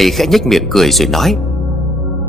Thầy khẽ nhếch miệng cười rồi nói,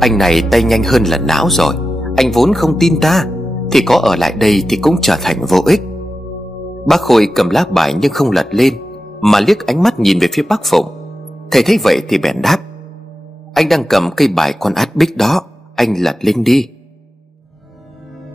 Anh này tay nhanh hơn là não rồi, Anh vốn không tin ta, Thì có ở lại đây thì cũng trở thành vô ích. Bác Khôi cầm lá bài nhưng không lật lên, Mà liếc ánh mắt nhìn về phía bác Phụng. Thầy thấy vậy thì bèn đáp, Anh đang cầm cây bài con át bích đó, Anh lật lên đi.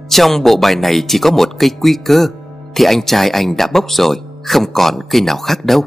Trong bộ bài này chỉ có một cây quy cơ, Thì anh trai anh đã bốc rồi, Không còn cây nào khác đâu.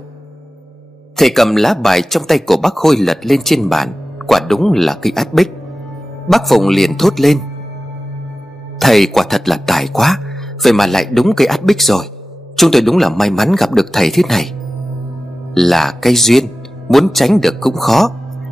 Thầy cầm lá bài trong tay của bác Khôi lật lên trên bàn. Quả đúng là cây át bích. Bác Phụng liền thốt lên. Thầy quả thật là tài quá, Vậy mà lại đúng cây át bích rồi. Chúng tôi đúng là may mắn gặp được thầy thế này. Là cây duyên, Muốn tránh được cũng khó.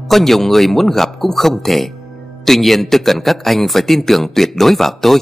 Có nhiều người muốn gặp cũng không thể. Tuy nhiên tôi cần các anh phải tin tưởng tuyệt đối vào tôi.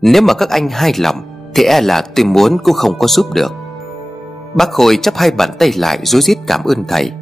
Nếu mà các anh hài lòng, Thì e là tôi muốn cũng không có giúp được. Bác Khôi chắp hai bàn tay lại rối rít cảm ơn thầy.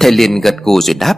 Thầy liền gật gù rồi đáp,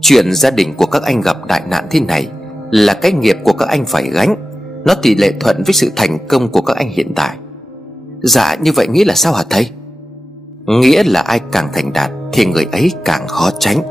Chuyện gia đình của các anh gặp đại nạn thế này Là cái nghiệp của các anh phải gánh. Nó tỷ lệ thuận với sự thành công của các anh hiện tại. Dạ như vậy nghĩa là sao hả thầy? Nghĩa là ai càng thành đạt Thì người ấy càng khó tránh.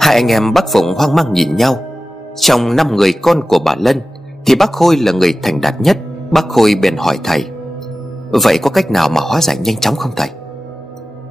Hai anh em bác Phụng hoang mang nhìn nhau. Trong năm người con của bà Lân Thì bác Khôi là người thành đạt nhất. Bác Khôi bèn hỏi thầy Vậy có cách nào mà hóa giải nhanh chóng không thầy?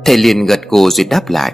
Thầy liền gật gù rồi đáp lại.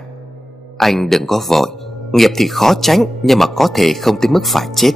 Anh đừng có vội. Nghiệp thì khó tránh, Nhưng mà có thể không tới mức phải chết.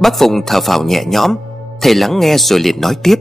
Bác Phụng thở phào nhẹ nhõm. Thầy lắng nghe rồi liền nói tiếp.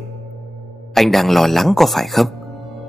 Anh đang lo lắng có phải không?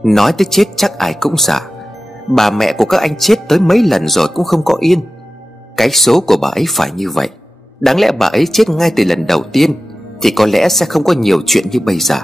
Nói tới chết chắc ai cũng sợ. Bà mẹ của các anh chết tới mấy lần rồi cũng không có yên. Cái số của bà ấy phải như vậy. Đáng lẽ bà ấy chết ngay từ lần đầu tiên, Thì có lẽ sẽ không có nhiều chuyện như bây giờ.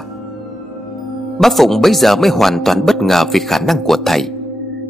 Bác Phụng bây giờ mới hoàn toàn bất ngờ vì khả năng của thầy.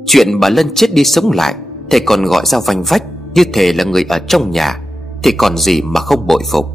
Chuyện bà Lân chết đi sống lại, Thầy còn gọi ra vanh vách Như thể là người ở trong nhà, Thì còn gì mà không bội phục.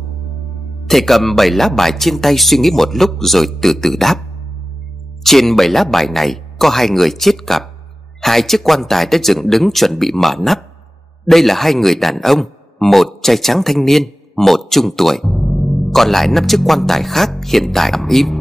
Thầy cầm bảy lá bài trên tay suy nghĩ một lúc rồi từ từ đáp. Trên bảy lá bài này có hai người chết cặp, Hai chiếc quan tài đã dựng đứng chuẩn bị mở nắp. Đây là hai người đàn ông, Một trai trắng thanh niên, Một trung tuổi. Còn lại năm chiếc quan tài khác hiện tại ẩm im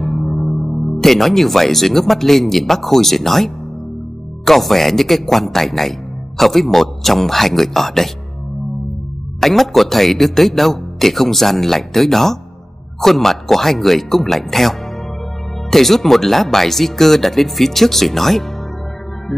Thầy nói như vậy rồi ngước mắt lên nhìn bác Khôi rồi nói, Có vẻ như cái quan tài này Hợp với một trong hai người ở đây. Ánh mắt của thầy đưa tới đâu Thì không gian lạnh tới đó, Khuôn mặt của hai người cũng lạnh theo. Thầy rút một lá bài di cơ đặt lên phía trước rồi nói,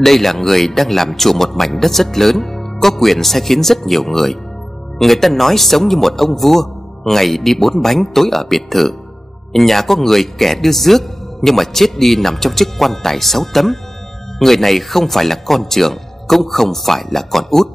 Đây là người đang làm chủ một mảnh đất rất lớn, Có quyền sai khiến rất nhiều người. Người ta nói sống như một ông vua, Ngày đi bốn bánh tối ở biệt thự. Nhà có người kẻ đưa rước nhưng mà chết đi nằm trong chiếc quan tài sáu tấm. Người này không phải là con trưởng, Cũng không phải là con út.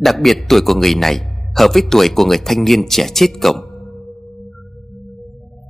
Đặc biệt tuổi của người này Hợp với tuổi của người thanh niên trẻ chết cổng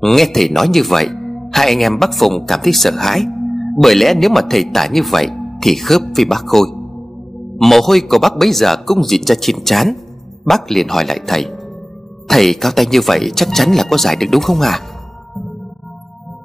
Nghe thầy nói như vậy, Hai anh em bác Phùng cảm thấy sợ hãi. Bởi lẽ nếu mà thầy tả như vậy Thì khớp với bác Khôi. Mồ hôi của bác bấy giờ cũng dịn ra trên trán. Bác liền hỏi lại thầy Thầy cao tay như vậy chắc chắn là có giải được đúng không à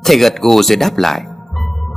Thầy gật gù rồi đáp lại.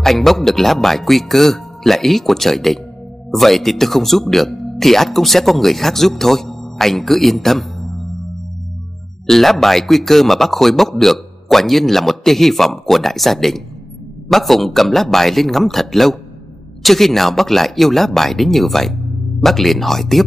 Anh bốc được lá bài quy cơ Là ý của trời định Vậy thì tôi không giúp được, Thì át cũng sẽ có người khác giúp thôi. Anh cứ yên tâm. Lá bài quy cơ mà bác Khôi bốc được Quả nhiên là một tia hy vọng của đại gia đình. Bác Phụng cầm lá bài lên ngắm thật lâu. Chưa khi nào bác lại yêu lá bài đến như vậy, Bác liền hỏi tiếp.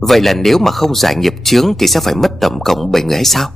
Vậy là nếu mà không giải nghiệp chướng Thì sẽ phải mất tổng cộng 7 người hay sao?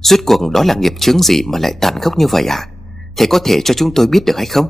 Rốt cuộc đó là nghiệp chướng gì mà lại tàn khốc như vậy à? Thầy có thể cho chúng tôi biết được hay không?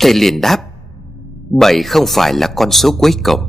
Thầy liền đáp Bảy không phải là con số cuối cùng.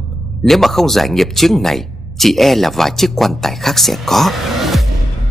Nếu mà không giải nghiệp chứng này, Chỉ e là vài chiếc quan tài khác sẽ có.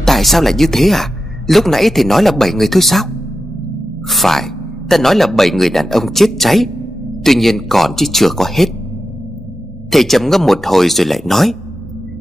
Tại sao lại như thế à? Lúc nãy thì nói là bảy người thôi sao? Phải, Ta nói là bảy người đàn ông chết cháy, Tuy nhiên còn chứ chưa có hết. Thầy trầm ngâm một hồi rồi lại nói,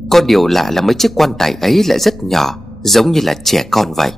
Có điều lạ là mấy chiếc quan tài ấy lại rất nhỏ, Giống như là trẻ con vậy.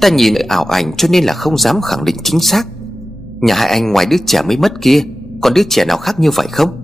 Ta nhìn ở ảo ảnh cho nên là không dám khẳng định chính xác. Nhà hai anh ngoài đứa trẻ mới mất kia, Còn đứa trẻ nào khác như vậy không?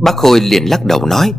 Bác Khôi liền lắc đầu nói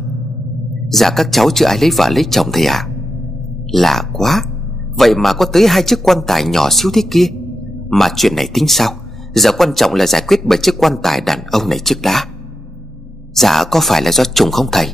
Dạ các cháu chưa ai lấy vợ lấy chồng thầy à? Lạ quá, Vậy mà có tới hai chiếc quan tài nhỏ xíu thế kia. Mà chuyện này tính sao? Giờ quan trọng là giải quyết bởi chiếc quan tài đàn ông này trước đã. Dạ có phải là do trùng không thầy?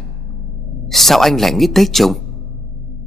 Sao anh lại nghĩ tới trùng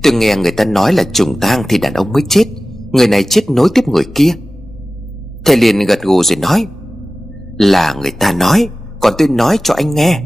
Tôi nghe người ta nói là trùng tang thì đàn ông mới chết. Người này chết nối tiếp người kia. Thầy liền gật gù rồi nói, Là người ta nói, Còn tôi nói cho anh nghe.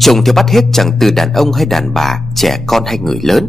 Trùng thì bắt hết chẳng từ đàn ông hay đàn bà, Trẻ con hay người lớn.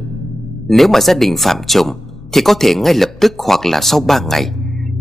Nếu mà gia đình phạm trùng Thì có thể ngay lập tức hoặc là sau 3 ngày.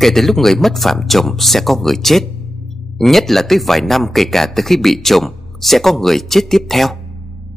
Kể từ lúc người mất phạm trùng Sẽ có người chết. Nhất là tới vài năm kể cả từ khi bị trùng Sẽ có người chết tiếp theo.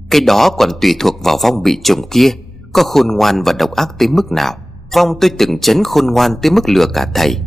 Cái đó còn tùy thuộc vào vong bị trùng kia. Có khôn ngoan và độc ác tới mức nào? Vong tôi từng chấn khôn ngoan tới mức lừa cả thầy.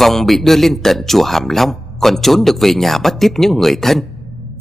Vong bị đưa lên tận chùa Hàm Long, Còn trốn được về nhà bắt tiếp những người thân.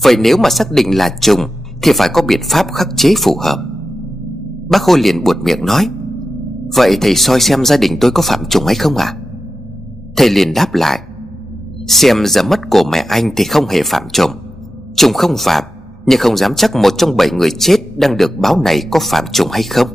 Vậy nếu mà xác định là trùng, Thì phải có biện pháp khắc chế phù hợp. Bác Khôi liền buột miệng nói, Vậy thầy soi xem gia đình tôi có phạm trùng hay không à Thầy liền đáp lại, Xem giờ mất của mẹ anh thì không hề phạm trùng. Trùng không phạm nhưng không dám chắc một trong bảy người chết Đang được báo này có phạm trùng hay không.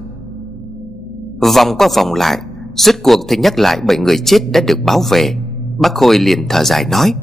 Vòng qua vòng lại Suốt cuộc thầy nhắc lại bảy người chết đã được báo về, Bác Khôi liền thở dài nói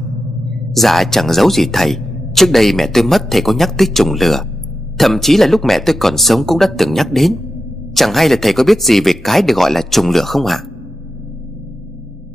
Dạ chẳng giấu gì thầy. Trước đây mẹ tôi mất thầy có nhắc tới trùng lửa. Thậm chí là lúc mẹ tôi còn sống cũng đã từng nhắc đến. Chẳng hay là thầy có biết gì về cái được gọi là trùng lửa không ạ? À?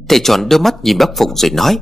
Thầy tròn đôi mắt nhìn bác Phụng rồi nói,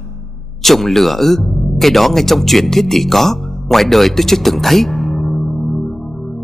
Trùng lửa ư? Cái đó ngay trong truyền thuyết thì có. Ngoài đời tôi chưa từng thấy.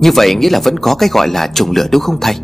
Như vậy nghĩa là vẫn có cái gọi là trùng lửa đúng không thầy?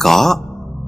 Có,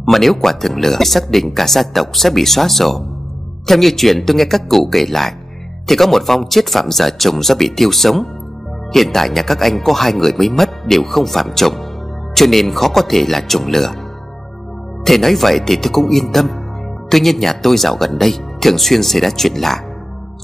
Mà nếu quả thường lửa xác định cả gia tộc sẽ bị xóa sổ. Theo như chuyện tôi nghe các cụ kể lại, Thì có một vong chết phạm giả trùng do bị thiêu sống. Hiện tại nhà các anh có hai người mới mất Đều không phạm trùng, Cho nên khó có thể là trùng lửa. Thầy nói vậy thì tôi cũng yên tâm. Tuy nhiên nhà tôi dạo gần đây Thường xuyên xảy ra chuyện lạ.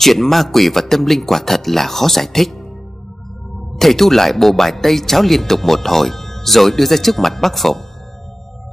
Chuyện ma quỷ và tâm linh quả thật là khó giải thích. Thầy thu lại bộ bài tây cháo liên tục một hồi, Rồi đưa ra trước mặt bác Phụng.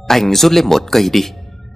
Anh rút lên một cây đi,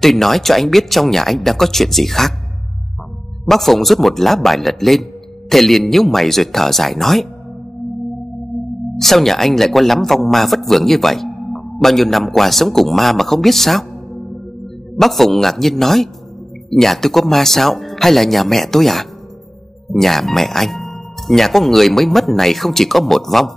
Tôi nói cho anh biết trong nhà anh đang có chuyện gì khác. Bác Phụng rút một lá bài lật lên, Thầy liền nhíu mày rồi thở dài nói, Sao nhà anh lại có lắm vong ma vất vưởng như vậy? Bao nhiêu năm qua sống cùng ma mà không biết sao? Bác Phụng ngạc nhiên nói, Nhà tôi có ma sao? Hay là nhà mẹ tôi à? Nhà mẹ anh. Nhà có người mới mất này không chỉ có một vong.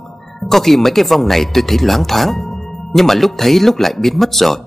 Có khi mấy cái vong này tôi thấy loáng thoáng. Nhưng mà lúc thấy lúc lại biến mất rồi.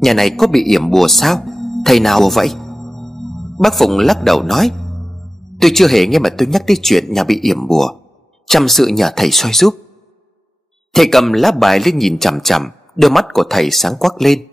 Nhà này có bị yểm bùa sao? Thầy nào bùa vậy? Bác Phụng lắc đầu nói. Tôi chưa hề nghe mà tôi nhắc tới chuyện nhà bị yểm bùa. Chăm sự nhờ thầy soi giúp. Thầy cầm lá bài lên nhìn chằm chằm. Đôi mắt của thầy sáng quắc lên.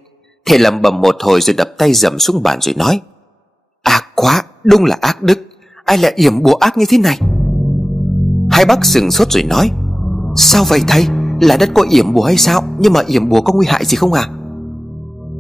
Thầy lầm bầm một hồi rồi đập tay dầm xuống bàn rồi nói. Ác quá, Đúng là ác đức. Ai lại yểm bùa ác như thế này? Hai bác sừng sốt rồi nói, Sao vậy thầy? Là đất có yểm bùa hay sao? Nhưng mà yểm bùa có nguy hại gì không à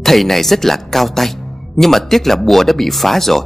Thầy này rất là cao tay, Nhưng mà tiếc là bùa đã bị phá rồi.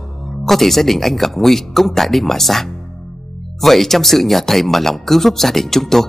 Có thể gia đình anh gặp nguy cũng tại đây mà ra. Vậy chăm sự nhờ thầy mà lòng cứu giúp gia đình chúng tôi.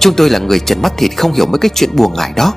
Chúng tôi là người trần mắt thịt không hiểu mấy cái chuyện buồn ngại đó.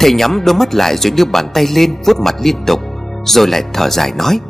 Thầy nhắm đôi mắt lại rồi đưa bàn tay lên vuốt mặt liên tục, Rồi lại thở dài nói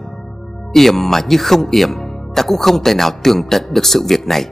Yểm mà như không yểm, Ta cũng không thể nào tường tận được sự việc này.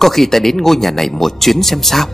Có khi ta đến ngôi nhà này một chuyến xem sao.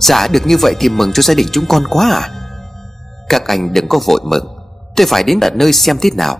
Dạ được như vậy thì mừng cho gia đình chúng con quá à. Các anh đừng có vội mừng. Tôi phải đến tận nơi xem thế nào.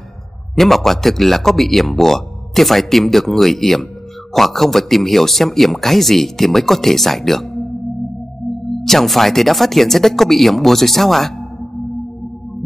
Nếu mà quả thực là có bị yểm bùa, Thì phải tìm được người yểm, Hoặc không phải tìm hiểu xem yểm cái gì Thì mới có thể giải được. Chẳng phải thầy đã phát hiện ra đất có bị yểm bùa rồi sao ạ? À?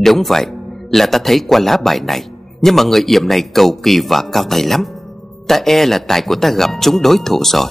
Đúng vậy, Là ta thấy qua lá bài này. Nhưng mà người yểm này cầu kỳ và cao tay lắm. Ta e là tài của ta gặp chúng đối thủ rồi.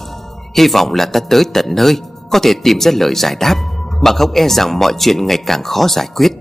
Hy vọng là ta tới tận nơi, Có thể tìm ra lời giải đáp. Bằng không e rằng mọi chuyện ngày càng khó giải quyết.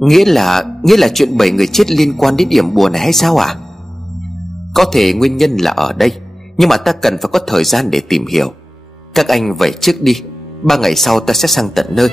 Nghĩa là Nghĩa là chuyện bảy người chết liên quan đến điểm bùa này hay sao à Có thể nguyên nhân là ở đây, Nhưng mà ta cần phải có thời gian để tìm hiểu. Các anh về trước đi, Ba ngày sau ta sẽ sang tận nơi.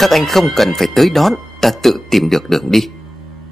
Các anh không cần phải tới đón, Ta tự tìm được đường đi.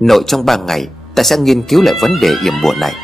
Nội trong ba ngày Ta sẽ nghiên cứu lại vấn đề yểm bùa này.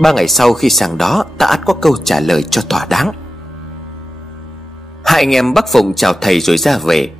Ba ngày sau khi sang đó, Ta ắt có câu trả lời cho thỏa đáng. Hai anh em bác Phụng chào thầy rồi ra về.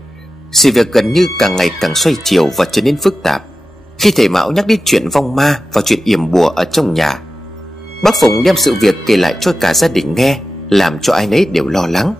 Sự việc gần như càng ngày càng xoay chiều Và trở nên phức tạp. Khi thầy Mão nhắc đến chuyện vong ma Và chuyện yểm bùa ở trong nhà Bác Phụng đem sự việc kể lại cho cả gia đình nghe, Làm cho ai nấy đều lo lắng.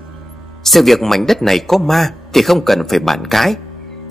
Sự việc mảnh đất này có ma Thì không cần phải bàn cãi,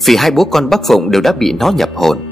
Vì hai bố con bác Phụng đều đã bị nó nhập hồn.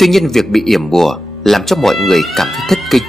Tuy nhiên việc bị yểm bùa Làm cho mọi người cảm thấy thất kinh.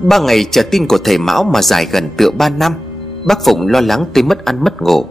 Ba ngày chờ tin của thầy Mão mà dài gần tựa ba năm, Bác Phụng lo lắng tới mất ăn mất ngủ.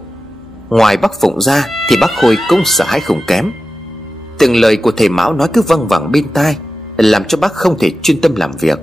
Ngoài bác Phụng ra Thì bác Khôi cũng sợ hãi không kém. Từng lời của thầy Mão nói cứ văng vẳng bên tai, Làm cho bác không thể chuyên tâm làm việc.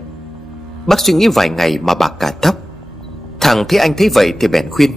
Bác suy nghĩ vài ngày mà bạc cả tóc Thằng thấy anh thấy vậy thì bèn khuyên,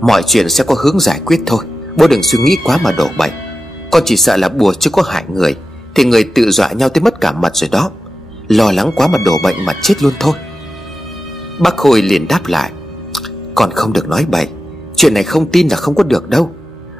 Mọi chuyện sẽ có hướng giải quyết thôi, Bố đừng suy nghĩ quá mà đổ bệnh. Con chỉ sợ là bùa chứ có hại người. Thì người tự dọa nhau tới mất cả mặt rồi đó. Lo lắng quá mà đổ bệnh mà chết luôn thôi. Bác Khôi liền đáp lại còn không được nói bậy. Chuyện này không tin là không có được đâu.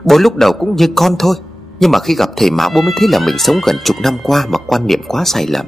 Bố lúc đầu cũng như con thôi, Nhưng mà khi gặp thầy Mão bố mới thấy là mình sống gần chục năm qua Mà quan niệm quá sai lầm.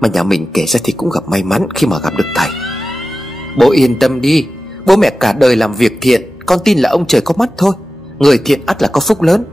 Mà nhà mình kể ra thì cũng gặp may mắn khi mà gặp được thầy. Bố yên tâm đi. Bố mẹ cả đời làm việc thiện, Con tin là ông trời có mắt thôi. Người thiện ắt là có phúc lớn.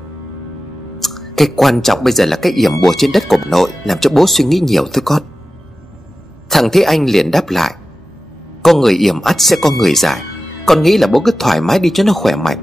Cái quan trọng bây giờ là cái yểm bùa trên đất của nội Làm cho bố suy nghĩ nhiều thôi con. Thằng Thế Anh liền đáp lại, Có người yểm ắt sẽ có người giải. Con nghĩ là bố cứ thoải mái đi cho nó khỏe mạnh.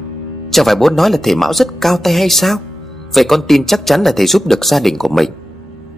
Chẳng phải bố nói là thầy Mão rất cao tay hay sao? Vậy con tin chắc chắn là thầy giúp được gia đình của mình.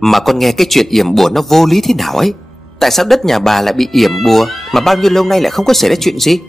Mà con nghe cái chuyện yểm bùa nó vô lý thế nào ấy? Tại sao đất nhà bà lại bị yểm bùa Mà bao nhiêu lâu nay lại không có xảy ra chuyện gì?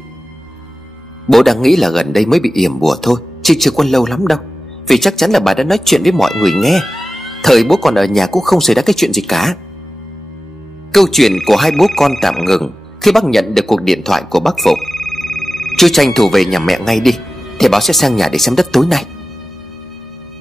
Bố đang nghĩ là gần đây mới bị yểm bùa thôi, Chứ chưa có lâu lắm đâu. Vì chắc chắn là bà đã nói chuyện với mọi người nghe. Thời bố còn ở nhà cũng không xảy ra cái chuyện gì cả. Câu chuyện của hai bố con tạm ngừng Khi bác nhận được cuộc điện thoại của bác Phục Chú tranh thủ về nhà mẹ ngay đi Thầy báo sẽ sang nhà để xem đất tối nay.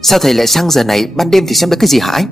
Sao thầy lại sang giờ này, Ban đêm thì xem được cái gì hả? Anh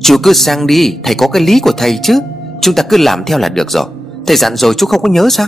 Chú cứ sang đi, Thầy có cái lý của thầy chứ. Chúng ta cứ làm theo là được rồi. Thầy dặn rồi chú không có nhớ sao?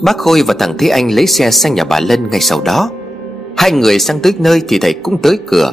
Bác Khôi và thằng Thế Anh lấy xe sang nhà bà Lân ngay sau đó. Hai người sang tới nơi thì thầy cũng tới cửa.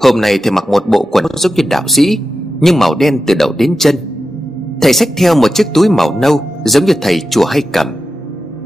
Hôm nay thầy mặc một bộ quần giống như đạo sĩ, Nhưng màu đen từ đầu đến chân. Thầy xách theo một chiếc túi màu nâu Giống như thầy chùa hay cầm.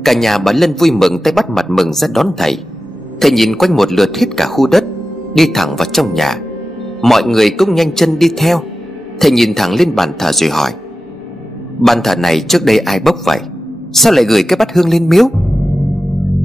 Cả nhà bà Lân vui mừng tay bắt mặt mừng ra đón thầy. Thầy nhìn quanh một lượt hết cả khu đất, Đi thẳng vào trong nhà. Mọi người cũng nhanh chân đi theo. Thầy nhìn thẳng lên bàn thờ rồi hỏi, Bàn thờ này trước đây ai bốc vậy? Sao lại gửi cái bát hương lên miếu?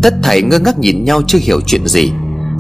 Tất thầy ngơ ngác nhìn nhau chưa hiểu chuyện gì.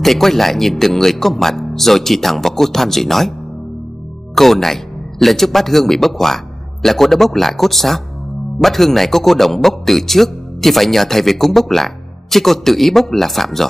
Thầy quay lại nhìn từng người có mặt, Rồi chỉ thẳng vào cô Thoan rồi nói. Cô này, Lần trước bát hương bị bốc hỏa, Là cô đã bốc lại cốt sao? Bát hương này có cô đồng bốc từ trước, Thì phải nhờ thầy về cúng bốc lại, Chứ cô tự ý bốc là phạm rồi.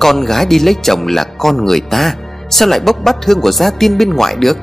Con gái đi lấy chồng là con người ta, Sao lại bốc bát hương của gia tiên bên ngoài được?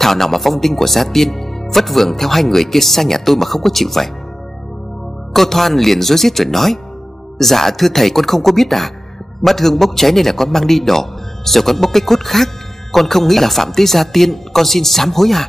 Thảo nào mà phong tinh của gia tiên, Vất vưởng theo hai người kia sang nhà tôi mà không có chịu về. Cô Thoan liền rối rít rồi nói. Dạ thưa thầy, con không có biết à. Bát hương bốc cháy nên là con mang đi đổ. Rồi con bốc cái cốt khác. Con không nghĩ là phạm tới gia tiên, Con xin sám hối à.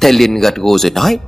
Thầy liền gật gù rồi nói,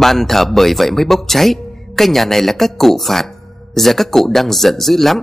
Ban thờ bởi vậy mới bốc cháy. Cái nhà này là các cụ phạt. Giờ các cụ đang giận dữ lắm.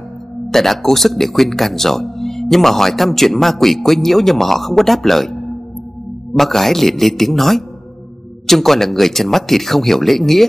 Ta đã cố sức để khuyên can rồi. Nhưng mà hỏi thăm chuyện ma quỷ quấy nhiễu Nhưng mà họ không có đáp lời. Bác gái liền lên tiếng nói Chúng con là người chân mắt thịt không hiểu lễ nghĩa.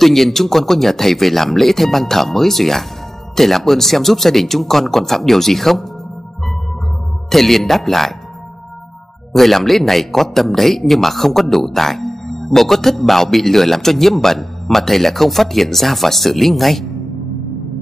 Tuy nhiên chúng con có nhờ thầy về làm lễ thêm ban thờ mới rồi à? Thầy làm ơn xem giúp gia đình chúng con còn phạm điều gì không? Thầy liền đáp lại. Người làm lễ này có tâm đấy Nhưng mà không có đủ tài. Bộ có thất bảo bị lừa làm cho nhiễm bẩn Mà thầy lại không phát hiện ra và xử lý ngay.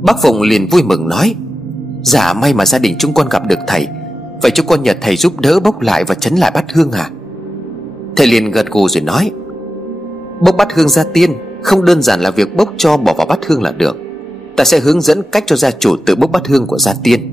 Bác Phụng liền vui mừng nói Dạ may mà gia đình chúng con gặp được thầy. Vậy chúng con nhờ thầy giúp đỡ bốc lại và chấn lại bát hương à? Thầy liền gật gù rồi nói, Bốc bát hương ra tiên không đơn giản là việc bốc cho bỏ vào bát hương là được. Ta sẽ hướng dẫn cách cho gia chủ tự bốc bát hương của gia tiên.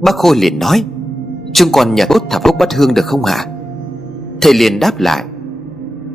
Bác Khôi liền nói Chúng còn nhà đốt thả bốc bát hương được không hả? Thầy liền đáp lại,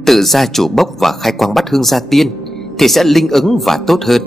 Tự gia chủ bốc và khai quang bát hương gia tiên Thì sẽ linh ứng và tốt hơn.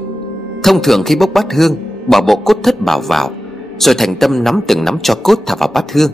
Thông thường khi bốc bát hương Bỏ bộ cốt thất bảo vào, Rồi thành tâm nắm từng nắm cho cốt thả vào bát hương.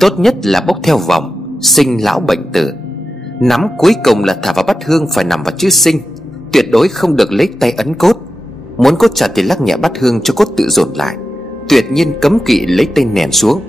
Tốt nhất là bốc theo vòng, Sinh lão bệnh tử. Nắm cuối cùng là thả vào bát hương phải nằm vào chữ sinh. Tuyệt đối không được lấy tay ấn cốt. Muốn cốt chặt thì lắc nhẹ bát hương cho cốt tự dồn lại. Tuyệt nhiên cấm kỵ lấy tay nền xuống.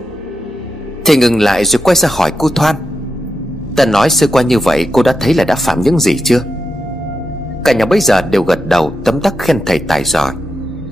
Thầy ngừng lại rồi quay ra hỏi cô Thoan. Ta nói sơ qua như vậy, cô đã thấy là đã phạm những gì chưa? Cả nhà bây giờ đều gật đầu, tấm tắc khen thầy tài giỏi.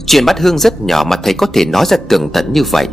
Chuyện bát hương rất nhỏ mà thầy có thể nói ra tường tận như vậy.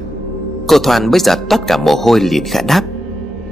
Cô Thoan bây giờ toát cả mồ hôi liền khẽ đáp.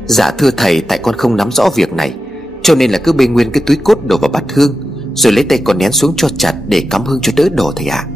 Dạ thưa thầy, tại con không nắm rõ việc này. Cho nên là cứ bê nguyên cái túi cốt đổ vào bát hương, Rồi lấy tay còn nén xuống cho chặt để cắm hương cho đỡ đổ thầy ạ. À.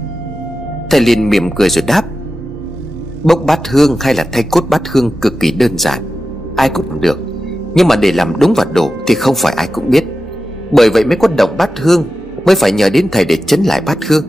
Thầy liền mỉm cười rồi đáp, Bốc bát hương hay là thay cốt bát hương cực kỳ đơn giản, Ai cũng làm được. Nhưng mà để làm đúng và đủ thì không phải ai cũng biết. Bởi vậy mới có động bát hương, Mới phải nhờ đến thầy để chấn lại bát hương.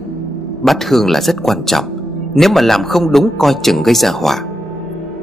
Bát hương là rất quan trọng, Nếu mà làm không đúng coi chừng gây ra hỏa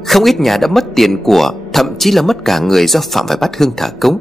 không ít nhà đã mất tiền của, Thậm chí là mất cả người do phạm phải bát hương thả cống.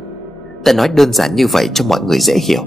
Ta nói đơn giản như vậy cho mọi người dễ hiểu.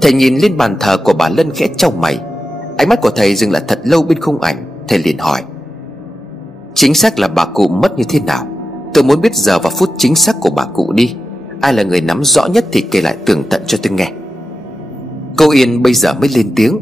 Thầy nhìn lên bàn thờ của bà Lân khẽ trong mày. Ánh mắt của thầy dừng lại thật lâu bên khung ảnh. Thầy liền hỏi, Chính xác là bà cụ mất như thế nào? Tôi muốn biết giờ và phút chính xác của bà cụ đi. Ai là người nắm rõ nhất thì kể lại tường tận cho tôi nghe. Cô Yên bây giờ mới lên tiếng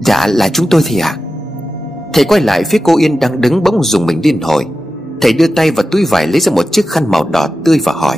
Dạ là chúng tôi thì à Thầy quay lại phía cô Yên đang đứng bỗng dùng mình điên hồi. Thầy đưa tay vào túi vải lấy ra một chiếc khăn màu đỏ tươi và hỏi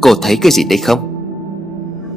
Cô thấy cái gì đấy không?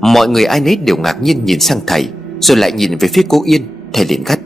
Mọi người ai nấy đều ngạc nhiên nhìn sang thầy, Rồi lại nhìn về phía cô Yên, Thầy liền gắt.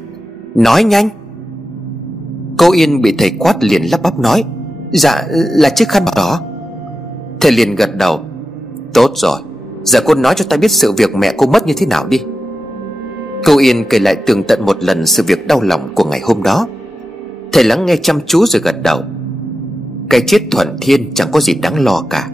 Nói nhanh! Cô Yên bị thầy quát liền lắp bắp nói Dạ là chiếc khăn màu đỏ Thầy liền gật đầu. Tốt rồi, Giờ cô nói cho ta biết sự việc mẹ cô mất như thế nào đi. Cô Yên kể lại tường tận một lần sự việc đau lòng của ngày hôm đó. Thầy lắng nghe chăm chú rồi gật đầu. Cái chết thuận thiên chẳng có gì đáng lo cả.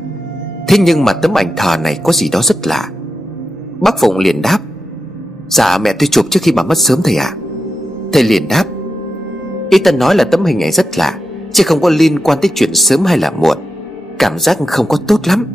Thế nhưng mà tấm ảnh thờ này có gì đó rất lạ. Bác Phụng liền đáp Dạ mẹ tôi chụp trước khi bà mất sớm thầy ạ. À? Thầy liền đáp, Ý tân nói là tấm hình ảnh rất lạ, Chứ không có liên quan tới chuyện sớm hay là muộn. Cảm giác không có tốt lắm.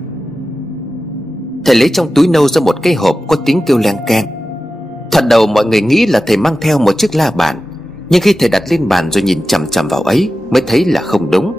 Thầy lấy trong túi nâu ra một cái hộp có tiếng kêu leng keng. Thật đầu mọi người nghĩ là thầy mang theo một chiếc la bàn, Nhưng khi thầy đặt lên bàn rồi nhìn chằm chằm vào ấy, Mới thấy là không đúng.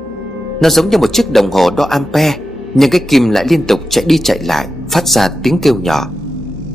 Nó giống như một chiếc đồng hồ đo ampere nhưng cái kim lại liên tục chạy đi chạy lại, Phát ra tiếng kêu nhỏ.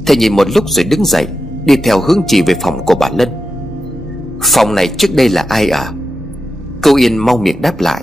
Thầy nhìn một lúc rồi đứng dậy, Đi theo hướng chỉ về phòng của bà Lân. Phòng này trước đây là ai à Cô Yên mau miệng đáp lại.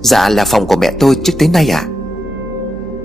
Dạ là phòng của mẹ tôi trước tới nay à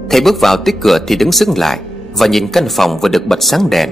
Thầy bước vào tới cửa thì đứng sững lại Và nhìn căn phòng vừa được bật sáng đèn.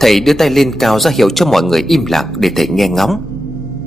Thầy đưa tay lên cao ra hiệu cho mọi người im lặng để thầy nghe ngóng.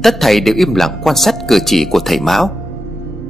Tất thầy đều im lặng quan sát cử chỉ của thầy Mão.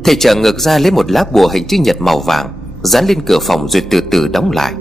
Thầy trở ngược ra lấy một lá bùa hình chữ nhật màu vàng, Dán lên cửa phòng rồi từ từ đóng lại.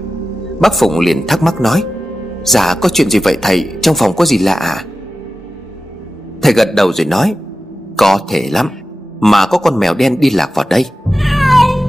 Bác Phụng liền thắc mắc nói Dạ có chuyện gì vậy thầy? Trong phòng có gì lạ à? Thầy gật đầu rồi nói, Có thể lắm, Mà có con mèo đen đi lạc vào đây.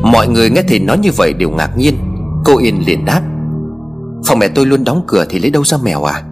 Mọi người nghe thầy nói như vậy đều ngạc nhiên. Cô Yên liền đáp, Phòng mẹ tôi luôn đóng cửa thì lấy đâu ra mèo à?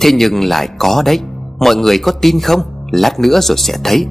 Thế nhưng lại có đấy, Mọi người có tin không? Lát nữa rồi sẽ thấy.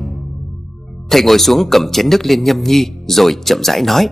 Thầy ngồi xuống cầm chén nước lên nhâm nhi, Rồi chậm rãi nói,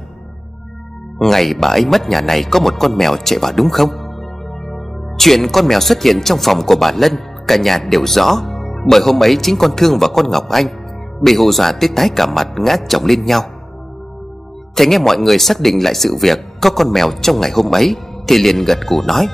Ngày bà ấy mất nhà này có một con mèo chạy vào đúng không? Chuyện con mèo xuất hiện trong phòng của bà Lân, Cả nhà đều rõ, Bởi hôm ấy chính con Thương và con Ngọc Anh Bị hù dọa tới tái cả mặt ngã chồng lên nhau. Thầy nghe mọi người xác định lại sự việc Có con mèo trong ngày hôm ấy Thì liền gật cù nói,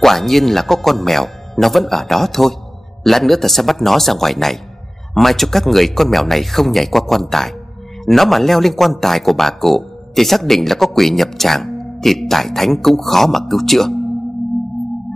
Quả nhiên là có con mèo, Nó vẫn ở đó thôi, Lát nữa ta sẽ bắt nó ra ngoài này. Mai cho các người con mèo này không nhảy qua quan tài. Nó mà leo lên quan tài của bà cụ Thì xác định là có quỷ nhập tràng, Thì tài thánh cũng khó mà cứu chữa.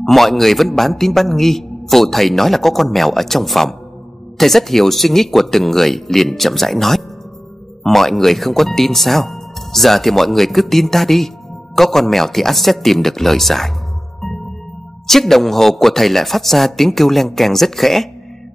Mọi người vẫn bán tín bán nghi Vụ thầy nói là có con mèo ở trong phòng. Thầy rất hiểu suy nghĩ của từng người, Liền chậm rãi nói, Mọi người không có tin sao? Giờ thì mọi người cứ tin ta đi, Có con mèo thì ắt sẽ tìm được lời giải. Chiếc đồng hồ của thầy lại phát ra tiếng kêu len keng rất khẽ.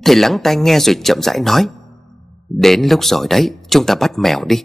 Thầy lắng tai nghe rồi chậm rãi nói, Đến lúc rồi đấy, Chúng ta bắt mèo đi.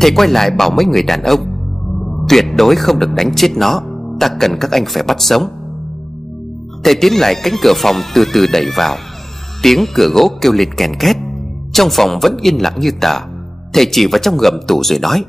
Thầy quay lại bảo mấy người đàn ông, Tuyệt đối không được đánh chết nó, Ta cần các anh phải bắt sống. Thầy tiến lại cánh cửa phòng từ từ đẩy vào. Tiếng cửa gỗ kêu lên kèn két. Trong phòng vẫn yên lặng như tờ. Thầy chỉ vào trong gầm tủ rồi nói,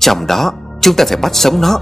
Trong đó, chúng ta phải bắt sống nó.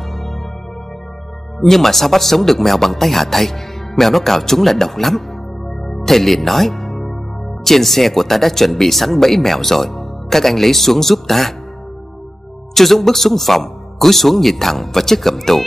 Nhưng mà sao bắt sống được mèo bằng tay hả thầy? Mèo nó cào chúng là độc lắm. Thầy liền nói, Trên xe của ta đã chuẩn bị sẵn bẫy mèo rồi, Các anh lấy xuống giúp ta. Chú Dũng bước xuống phòng, Cúi xuống nhìn thẳng vào chiếc gầm tủ.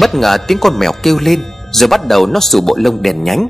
Bất ngờ tiếng con mèo kêu lên, Rồi bắt đầu nó sù bộ lông đèn nhánh.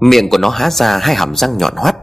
Miệng của nó há ra hai hàm răng nhọn hoắt.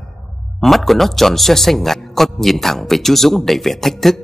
Mắt của nó tròn xoe xanh ngặt Con nhìn thẳng về chú Dũng đầy vẻ thách thức.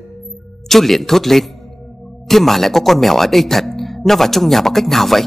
Chú liền thốt lên, Thế mà lại có con mèo ở đây thật, Nó vào trong nhà bằng cách nào vậy?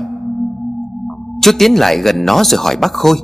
Chú tiến lại gần nó rồi hỏi bác Khôi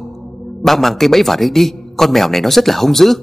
Bác mang cây bẫy vào đây đi, Con mèo này nó rất là hung dữ.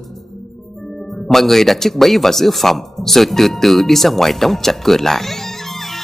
Mọi người đặt chiếc bẫy vào giữa phòng, Rồi từ từ đi ra ngoài đóng chặt cửa lại.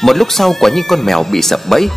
Một lúc sau, quả nhiên con mèo bị sập bẫy.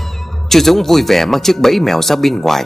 Chú Dũng vui vẻ mang chiếc bẫy mèo ra bên ngoài.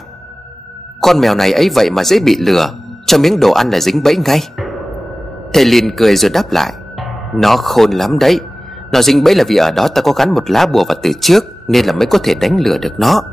Con mèo này ấy vậy mà dễ bị lừa, Cho miếng đồ ăn là dính bẫy ngay. Thầy liền cười rồi đáp lại, Nó khôn lắm đấy. Nó dính bẫy là vì ở đó ta có gắn một lá bùa vào từ trước, Nên là mới có thể đánh lừa được nó.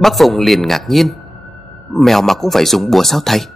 Bác Phụng liền ngạc nhiên Mèo mà cũng phải dùng bùa sao thầy?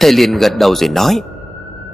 Thầy liền gật đầu rồi nói,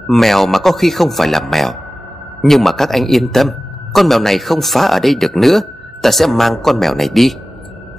Mèo mà có khi không phải là mèo, Nhưng mà các anh yên tâm, Con mèo này không phá ở đây được nữa, Ta sẽ mang con mèo này đi.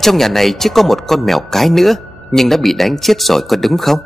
Trong nhà này chỉ có một con mèo cái nữa, Nhưng đã bị đánh chết rồi, có đúng không?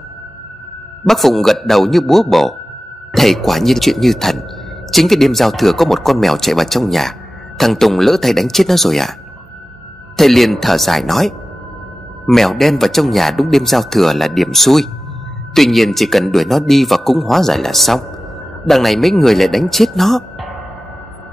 Bác Phụng gật đầu như búa bổ, Thầy quả nhiên chuyện như thần, Chính cái đêm giao thừa có một con mèo chạy vào trong nhà, Thằng Tùng lỡ thầy đánh chết nó rồi à? Thầy liền thở dài nói Mèo đen vào trong nhà đúng đêm giao thừa là điểm xui. Tuy nhiên chỉ cần đuổi nó đi và cúng hóa giải là xong. Đằng này mấy người lại đánh chết nó.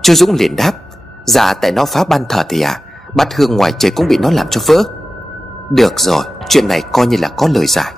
Chú Dũng liền đáp Dạ tại nó phá ban thờ thì à Bắt hương ngoài trời cũng bị nó làm cho vỡ. Được rồi, Chuyện này coi như là có lời giải.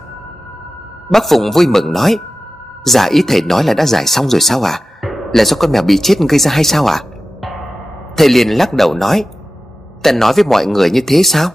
Bác Phụng vui mừng nói Dạ ý thầy nói là đã giải xong rồi sao à Là do con mèo bị chết gây ra hay sao à Thầy liền lắc đầu nói Ta nói với mọi người như thế sao?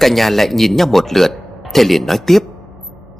Cả nhà lại nhìn nhau một lượt, Thầy liền nói tiếp.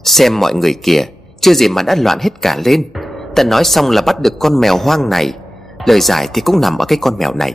Xem mọi người kìa, Chưa gì mà đã loạn hết cả lên. Ta nói xong là bắt được con mèo hoang này. Lời giải thì cũng nằm ở cái con mèo này.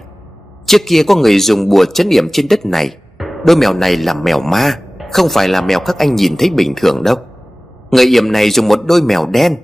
Trước kia có người dùng bùa chấn yểm trên đất này. Đôi mèo này là mèo ma, Không phải là mèo các anh nhìn thấy bình thường đâu. Người yểm này dùng một đôi mèo đen,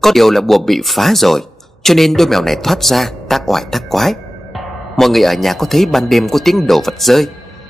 Có điều là bùa bị phá rồi, Cho nên đôi mèo này thoát ra, tác oải tác quái. Mọi người ở nhà có thấy ban đêm có tiếng đổ vật rơi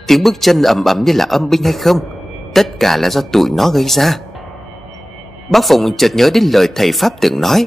Tiếng bước chân ầm ầm như là âm binh hay không? Tất cả là do tụi nó gây ra. Bác Phụng chợt nhớ đến lời thầy Pháp từng nói,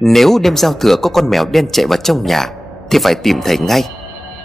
Nếu đêm giao thừa có con mèo đen chạy vào trong nhà, Thì phải tìm thầy ngay.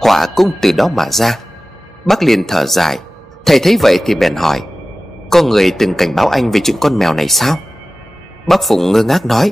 Họa cũng từ đó mà ra. Bác liền thở dài. Thầy thấy vậy thì bèn hỏi, Có người từng cảnh báo anh về chuyện con mèo này sao Bác Phụng ngơ ngác nói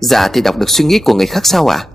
Dạ thì đọc được suy nghĩ của người khác sao ạ? À?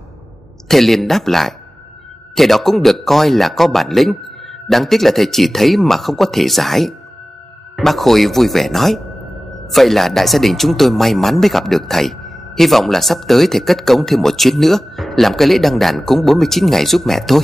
Thầy liền đáp lại, Thầy đó cũng được coi là có bản lĩnh Đáng tiếc là thầy chỉ thấy mà không có thể giải. Bác Khôi vui vẻ nói, Vậy là đại gia đình chúng tôi may mắn mới gặp được thầy. Hy vọng là sắp tới thầy cất cống thêm một chuyến nữa, Làm cái lễ đăng đàn cúng 49 ngày giúp mẹ tôi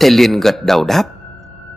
Thầy liền gật đầu đáp,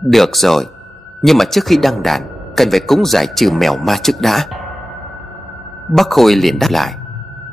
Được rồi, Nhưng mà trước khi đăng đàn, Cần phải cúng giải trừ mèo ma trước đã. Bác Khôi liền đáp lại,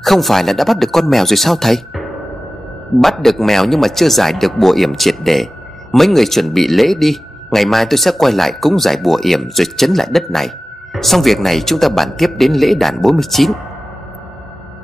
Không phải là đã bắt được con mèo rồi sao thầy? Bắt được mèo nhưng mà chưa giải được bùa yểm triệt để. Mấy người chuẩn bị lễ đi, Ngày mai tôi sẽ quay lại cúng giải bùa yểm Rồi chấn lại đất này. Xong việc này chúng ta bàn tiếp đến lễ đàn 49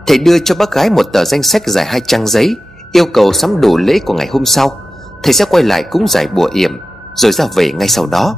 Thầy đưa cho bác gái một tờ danh sách dài hai trang giấy, Yêu cầu sắm đủ lễ của ngày hôm sau. Thầy sẽ quay lại cúng giải bùa yểm, Rồi ra về ngay sau đó.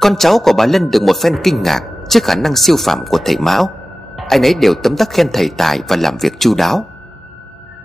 Con cháu của bà Lân được một phen kinh ngạc Trước khả năng siêu phạm của thầy Mão. Anh ấy đều tấm tắc khen thầy tài Và làm việc chu đáo.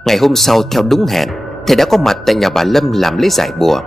Ngày hôm sau, theo đúng hẹn, Thầy đã có mặt tại nhà bà Lâm làm lễ giải bùa.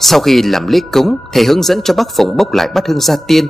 Sau khi làm lễ cúng, Thầy hướng dẫn cho bác Phụng bốc lại bát hương gia tiên.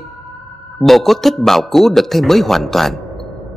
Bộ cốt thất bảo cũ được thay mới hoàn toàn.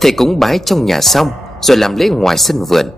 Thầy cúng bái trong nhà xong, Rồi làm lễ ngoài sân vườn.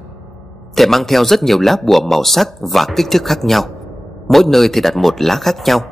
Thầy mang theo rất nhiều lá bùa màu sắc Và kích thước khác nhau. Mỗi nơi thì đặt một lá khác nhau.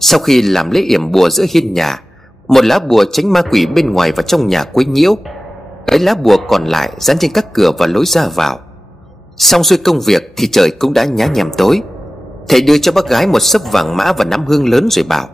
Sau khi làm lễ yểm bùa giữa hiên nhà, Một lá bùa tránh ma quỷ bên ngoài và trong nhà quấy nhiễu. Cái lá bùa còn lại dán trên các cửa và lối ra vào. Xong xuôi công việc thì trời cũng đã nhá nhèm tối. Thầy đưa cho bác gái một sấp vàng mã và nắm hương lớn rồi bảo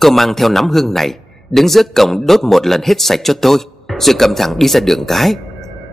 Cô mang theo nắm hương này, Đứng giữa cổng đốt một lần hết sạch cho tôi, Rồi cầm thẳng đi ra đường cái.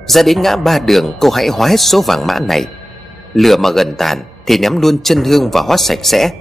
Ra đến ngã ba đường, cô hãy hóa hết số vàng mã này. Lửa mà gần tàn Thì ném luôn chân hương và hóa sạch sẽ.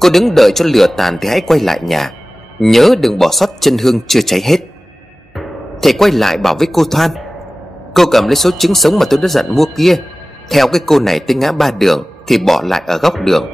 Cô đứng đợi cho lửa tàn thì hãy quay lại nhà, Nhớ đừng bỏ sót chân hương chưa cháy hết. Thầy quay lại bảo với cô Thoan, Cô cầm lấy số trứng sống mà tôi đã dặn mua kia, Theo cái cô này tới ngã ba đường thì bỏ lại ở góc đường.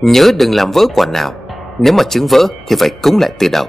Nhớ đừng làm vỡ quả nào, Nếu mà trứng vỡ thì phải cúng lại từ đầu.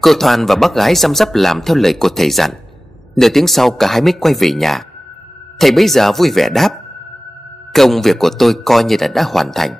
Cô Thoan và bác gái răm rắp làm theo lời của thầy dặn. Nửa tiếng sau cả hai mới quay về nhà. Thầy bây giờ vui vẻ đáp, Công việc của tôi coi như là đã hoàn thành.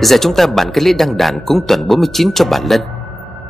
Giờ chúng ta bàn cái lễ đăng đàn cúng tuần 49 cho bản lân.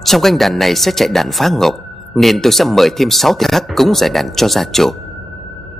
Trong canh đàn này sẽ chạy đàn phá ngục nên tôi sẽ mời thêm 6 thầy khác cúng giải đàn cho gia chủ.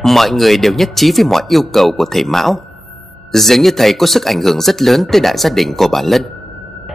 Mọi người đều nhất trí với mọi yêu cầu của thầy Mão. Dường như thầy có sức ảnh hưởng rất lớn tới đại gia đình của bà Lân.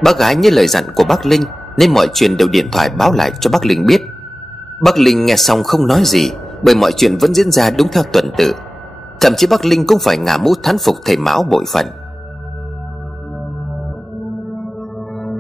Bác gái như lời dặn của bác Linh, Nên mọi chuyện đều điện thoại báo lại cho bác Linh biết. Bác Linh nghe xong không nói gì, Bởi mọi chuyện vẫn diễn ra đúng theo tuần tự. Thậm chí bác Linh cũng phải ngả mũ thán phục thầy Mão bội phận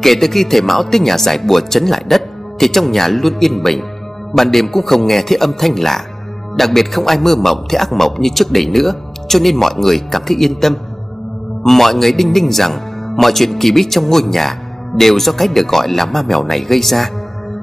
Kể từ khi thầy Mão tới nhà giải bùa chấn lại đất, Thì trong nhà luôn yên bình. Ban đêm cũng không nghe thấy âm thanh lạ. Đặc biệt không ai mơ mộng thấy ác mộng như trước đây nữa. Cho nên mọi người cảm thấy yên tâm. Mọi người đinh ninh rằng Mọi chuyện kỳ bí trong ngôi nhà Đều do cái được gọi là ma mèo này gây ra.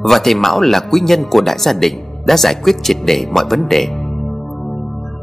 Và thầy Mão là quý nhân của đại gia đình Đã giải quyết triệt để mọi vấn đề.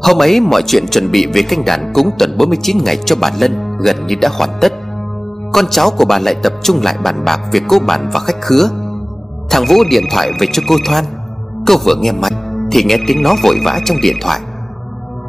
Hôm ấy mọi chuyện chuẩn bị về canh đàn cúng tuần 49 ngày cho bà Lân Gần như đã hoàn tất. Con cháu của bà lại tập trung lại bàn bạc Việc cô bàn và khách khứa. Thằng Vũ điện thoại về cho cô Thoan. Cô vừa nghe máy Thì nghe tiếng nó vội vã trong điện thoại.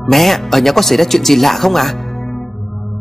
Mẹ, ở nhà có xảy ra chuyện gì lạ không à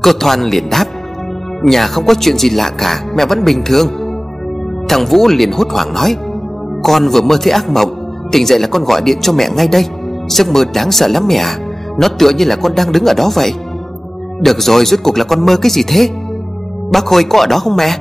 Cô Thoan liền đáp, Nhà không có chuyện gì lạ cả, Mẹ vẫn bình thường. Thằng Vũ liền hốt hoảng nói, Con vừa mơ thấy ác mộng, Tỉnh dậy là con gọi điện cho mẹ ngay đây. Giấc mơ đáng sợ lắm mẹ à Nó tựa như là con đang đứng ở đó vậy. Được rồi, rốt cuộc là con mơ cái gì thế? Bác Khôi có ở đó không mẹ?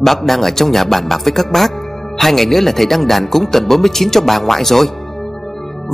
Bác đang ở trong nhà bàn bạc với các bác. Hai ngày nữa là thầy đăng đàn cúng tuần 49 cho bà ngoại rồi.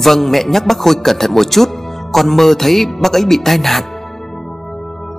Vâng mẹ nhắc bác Khôi cẩn thận một chút. Con mơ thấy bác ấy bị tai nạn.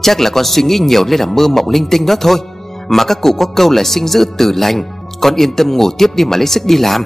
Chắc là con suy nghĩ nhiều nên là mơ mộng linh tinh đó thôi. Mà các cụ có câu là sinh giữ từ lành, Con yên tâm ngủ tiếp đi mà lấy sức đi làm.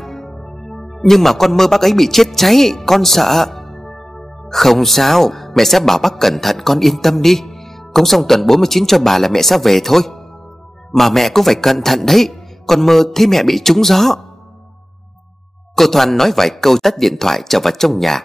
Nhưng mà con mơ bác ấy bị chết cháy, Con sợ. Không sao, Mẹ sẽ bảo bác cẩn thận, con yên tâm đi. Cũng xong tuần 49 cho bà là mẹ sẽ về thôi. Mà mẹ cũng phải cẩn thận đấy, Con mơ thấy mẹ bị trúng gió. Cô Thoan nói vài câu tắt điện thoại, trở vào trong nhà.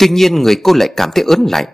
Tuy nhiên người cô lại cảm thấy ớn lạnh.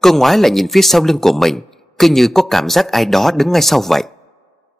Cô ngoái lại nhìn phía sau lưng của mình, Cứ như có cảm giác ai đó đứng ngay sau vậy.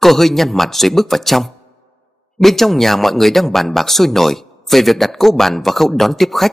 Cô hơi nhăn mặt rồi bước vào trong. Bên trong nhà mọi người đang bàn bạc sôi nổi Về việc đặt cố bàn và khâu đón tiếp khách.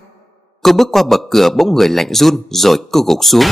Cô bước qua bậc cửa bỗng người lạnh run Rồi cô gục xuống.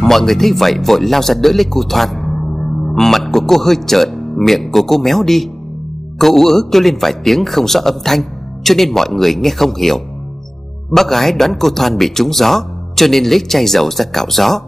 Mọi người thấy vậy vội lao ra đỡ lấy cô Thoan. Mặt của cô hơi trợn, Miệng của cô méo đi. Cô ú ớ kêu lên vài tiếng không rõ âm thanh, Cho nên mọi người nghe không hiểu. Bác gái đoán cô Thoan bị trúng gió, cho nên lấy chai dầu ra cạo gió.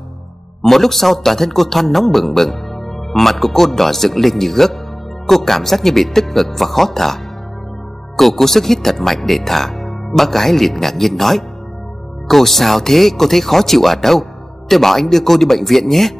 Một lúc sau, toàn thân cô Thoan nóng bừng bừng. Mặt của cô đỏ dựng lên như gấc Cô cảm giác như bị tức ngực và khó thở. Cô cố sức hít thật mạnh để thở. Bác gái liền ngạc nhiên nói, Cô sao thế? Cô thấy khó chịu ở đâu? Tôi bảo anh đưa cô đi bệnh viện nhé.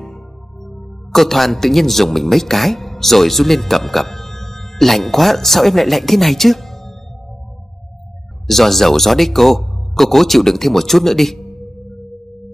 Cô Thoan tự nhiên dùng mình mấy cái, Rồi run lên cầm cập, Lạnh quá, sao em lại lạnh thế này chứ? Do dầu gió đấy cô Cô cố chịu đựng thêm một chút nữa đi.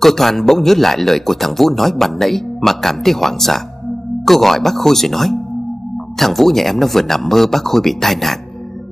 Cô Thoàn bỗng nhớ lại lời của thằng Vũ nói ban nãy Mà cảm thấy hoảng sợ. Cô gọi bác Khôi rồi nói, Thằng Vũ nhà em nó vừa nằm mơ, bác Khôi bị tai nạn.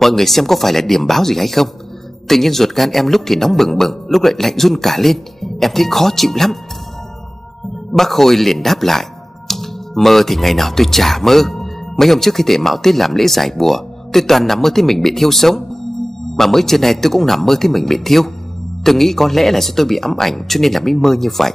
Mọi người xem có phải là điểm báo gì hay không? Tự nhiên ruột gan em lúc thì nóng bừng bừng, Lúc lại lạnh run cả lên. Em thấy khó chịu lắm. Bác Khôi liền đáp lại, Mơ thì ngày nào tôi chả mơ. Mấy hôm trước khi thể mạo tới làm lễ giải bùa, Tôi toàn nằm mơ thấy mình bị thiêu sống. Mà mới trưa nay tôi cũng nằm mơ thấy mình bị thiêu. Tôi nghĩ có lẽ là do tôi bị ám ảnh Cho nên là mới mơ như vậy.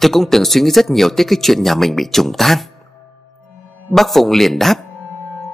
Tôi cũng từng suy nghĩ rất nhiều tới cái chuyện nhà mình bị trùng tang Bác Phụng liền đáp,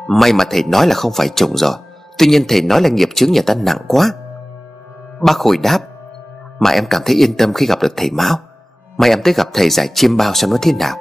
May mà thầy nói là không phải trùng rồi. Tuy nhiên thầy nói là nghiệp chướng nhà ta nặng quá. Bác hồi đáp, Mà em cảm thấy yên tâm khi gặp được thầy Mão. May em tới gặp thầy giải chiêm bao xem nó thế nào.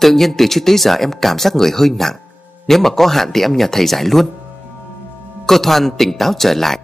Tự nhiên từ trước tới giờ em cảm giác người hơi nặng. Nếu mà có hạn thì em nhờ thầy giải luôn. Cô Thoan tỉnh táo trở lại.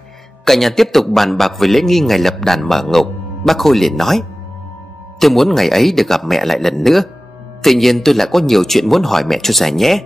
Cả nhà tiếp tục bàn bạc về lễ nghi ngày lập đàn mở ngục Bác Khôi liền nói, Tôi muốn ngày ấy được gặp mẹ lại lần nữa. Tuy nhiên tôi lại có nhiều chuyện muốn hỏi mẹ cho giải nhé.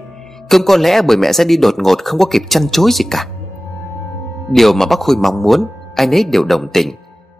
Không có lẽ bởi mẹ ra đi đột ngột không có kịp chăn chối gì cả. Điều mà bác Khôi mong muốn, Ai nấy đều đồng tình.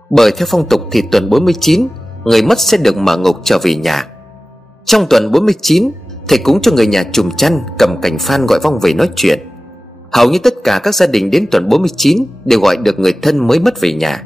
Bởi theo phong tục thì tuần 49 Người mất sẽ được mở ngục trở về nhà. Trong tuần 49 Thầy cúng cho người nhà trùm chăn, Cầm cảnh phan gọi vong về nói chuyện. Hầu như tất cả các gia đình đến tuần 49 Đều gọi được người thân mới mất về nhà.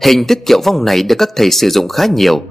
Hình thức kiệu vong này được các thầy sử dụng khá nhiều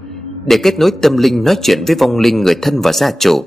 Để kết nối tâm linh nói chuyện với vong linh người thân và gia chủ.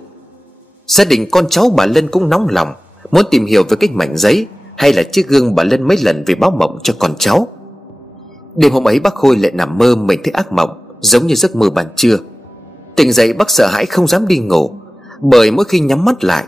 Gia đình con cháu bà Lân cũng nóng lòng, Muốn tìm hiểu về cái mảnh giấy Hay là chiếc gương bà Lân mấy lần về báo mộng cho con cháu. Đêm hôm ấy, bác Khôi lại nằm mơ mình thấy ác mộng, Giống như giấc mơ ban trưa. Tỉnh dậy, bác sợ hãi không dám đi ngủ, Bởi mỗi khi nhắm mắt lại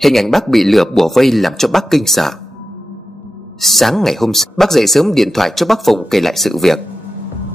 Hình ảnh bác bị lửa bùa vây làm cho bác kinh sợ. Sáng ngày hôm sau Bác dậy sớm điện thoại cho bác Phụng kể lại sự việc.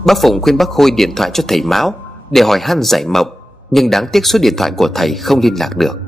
Bác Phụng khuyên bác Khôi điện thoại cho thầy Mão Để hỏi han giải mộng Nhưng đáng tiếc số điện thoại của thầy không liên lạc được.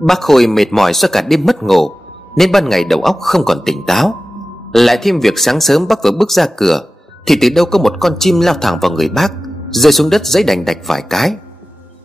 Bác Khôi mệt mỏi do cả đêm mất ngủ, Nên ban ngày đầu óc không còn tỉnh táo. Lại thêm việc sáng sớm bác vừa bước ra cửa, Thì từ đâu có một con chim lao thẳng vào người bác, Rơi xuống đất giấy đành đạch vài cái.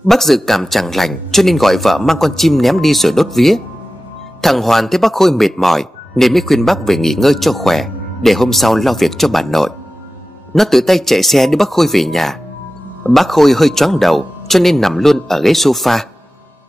Bác dự cảm chẳng lành, Cho nên gọi vợ mang con chim ném đi rồi đốt vía. Thằng Hoàn thấy bác Khôi mệt mỏi, Nên mới khuyên bác về nghỉ ngơi cho khỏe, Để hôm sau lo việc cho bà nội. Nó tự tay chạy xe đưa bác Khôi về nhà. Bác Khôi hơi choáng đầu, Cho nên nằm luôn ở ghế sofa.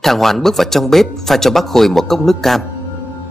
Thằng Hoàn bước vào trong bếp, Pha cho bác Khôi một cốc nước cam.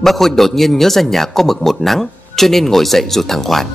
Bác Khôi đột nhiên nhớ ra nhà có mực một nắng, Cho nên ngồi dậy dù thằng Hoàn.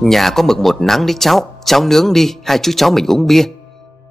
Nhà có mực một nắng đấy, cháu Cháu nướng đi, Hai chú cháu mình uống bia.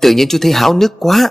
Tự nhiên chú thấy háo nước quá.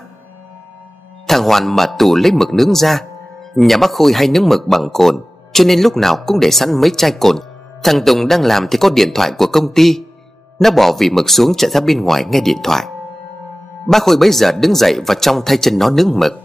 Thằng Hoàn mở tủ lấy mực nướng ra, Nhà bác Khôi hay nướng mực bằng cồn, Cho nên lúc nào cũng để sẵn mấy chai cồn. Thằng Tùng đang làm thì có điện thoại của công ty. Nó bỏ vì mực xuống chạy ra bên ngoài nghe điện thoại. Bác Khôi bấy giờ đứng dậy và trong thay chân nó nướng mực.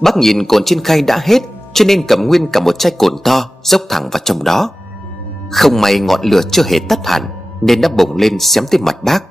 Bác nhìn cồn trên khay đã hết, Cho nên cầm nguyên cả một chai cồn to, Dốc thẳng vào trong đó. Không may ngọn lửa chưa hề tắt hẳn, Nên đã bùng lên xém tới mặt bác.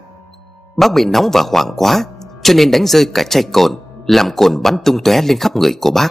Bác bị nóng và hoảng quá cho nên đánh rơi cả chai cồn, Làm cồn bắn tung tóe lên khắp người của bác.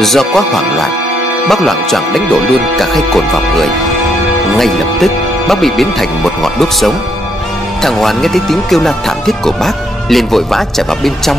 Do quá hoảng loạn, Bác loạn choạng đánh đổ luôn cả khay cồn vào người. Ngay lập tức, Bác bị biến thành một ngọn đuốc sống. Thằng Hoàn nghe thấy tiếng kêu la thảm thiết của bác, liền vội vã chạy vào bên trong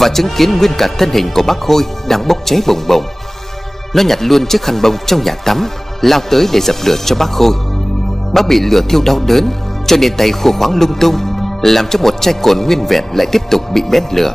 và chứng kiến nguyên cả thân hình của bác Khôi Đang bốc cháy bùng bùng Nó nhặt luôn chiếc khăn bông trong nhà tắm, Lao tới để dập lửa cho bác Khôi. Bác bị lửa thiêu đau đớn, Cho nên tay khô khoáng lung tung làm cho một chai cồn nguyên vẹn lại tiếp tục bị bén lửa.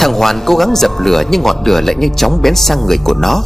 Thằng Hoàn cố gắng dập lửa Nhưng ngọn lửa lại nhanh chóng bén sang người của nó.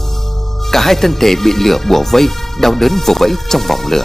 Cả hai thân thể bị lửa bùa vây, Đau đớn vồ vẫy trong vòng lửa.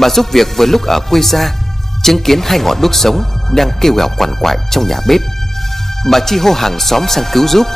Bà giúp việc vừa lúc ở quê ra Chứng kiến hai ngọn đuốc sống Đang kêu gào quằn quại trong nhà bếp. Bà Chi hô hàng xóm sang cứu giúp.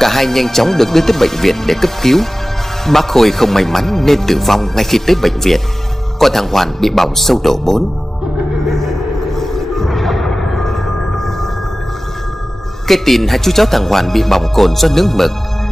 Cả hai nhanh chóng được đưa tới bệnh viện để cấp cứu. Bác Khôi không may mắn nên tử vong ngay khi tới bệnh viện. Còn thằng Hoàn bị bỏng sâu độ 4 Cái tin hai chú cháu thằng Hoàn bị bỏng cồn do nướng mực,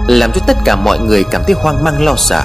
Làm cho tất cả mọi người cảm thấy hoang mang lo sợ.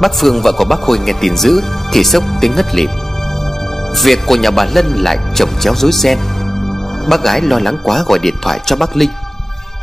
Bác Phương, vợ của bác Khôi nghe tin dữ, Thì sốc tiếng ngất lịm. Việc của nhà bà Lân lại chồng chéo rối ren. Bác gái lo lắng quá gọi điện thoại cho bác Linh.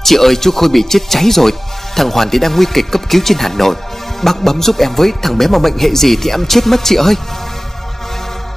Chị ơi, chú Khôi bị chết cháy rồi. Thằng Hoàn thì đang nguy kịch cấp cứu trên Hà Nội. Bác bấm giúp em với, Thằng bé mà mệnh hệ gì thì em chết mất chị ơi.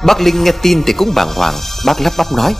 Bác Linh nghe tin thì cũng bàng hoàng. Bác lắp bắp nói,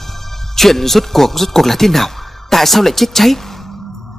Chuyện rốt cuộc rốt cuộc là thế nào? Tại sao lại chết cháy?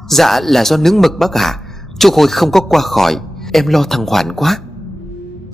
Dạ là do nướng mực bác à Chú Khôi không có qua khỏi. Em lo thằng Hoàn quá.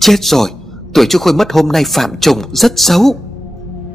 Chết rồi. Tuổi chú Khôi mất hôm nay phạm trùng rất xấu.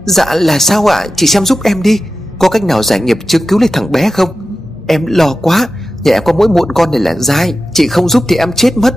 Dạ là sao ạ? À? Chị xem giúp em đi. Có cách nào giải nghiệp chứng cứu lấy thằng bé không? Em lo quá. Nhà em có mỗi muộn con này là dai. Chị không giúp thì em chết mất.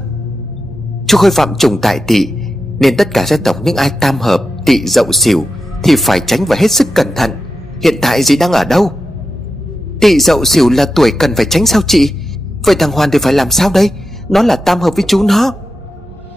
Chú Khôi phạm trùng tại tị. Nên tất cả gia tộc những ai tam hợp, Tị dậu xỉu Thì phải tránh và hết sức cẩn thận. Hiện tại dì đang ở đâu? Tị dậu xỉu là tuổi cần phải tránh sao chị? Vậy thằng Hoàn thì phải làm sao đây? Nó là tam hợp với chú nó.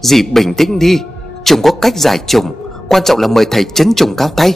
Dì bình tĩnh đi. Trùng có cách giải trùng Quan trọng là mời thầy chấn trùng cao tay.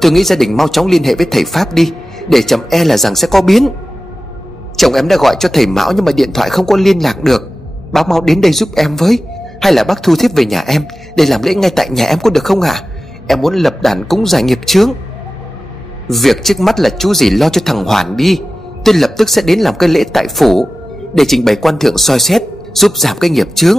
Tôi nghĩ gia đình mau chóng liên hệ với thầy Pháp đi, Để chậm e là rằng sẽ có biến. Chồng em đã gọi cho thầy Mão Nhưng mà điện thoại không có liên lạc được. Bác mau đến đây giúp em với. Hay là bác thu thiếp về nhà em, Để làm lễ ngay tại nhà em có được không ạ? À? Em muốn lập đàn cúng giải nghiệp chướng. Việc trước mắt là chú gì lo cho thằng Hoàn đi. Tôi lập tức sẽ đến làm cái lễ tại phủ, Để trình bày quan thượng soi xét, Giúp giảm cái nghiệp chướng.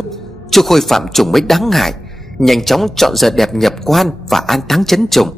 Cho Khôi phạm trùng mới đáng ngại, Nhanh chóng chọn giờ đẹp nhập quan Và an táng chấn trùng.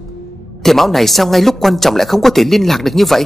Thể máu này sao ngay lúc quan trọng lại không có thể liên lạc được như vậy?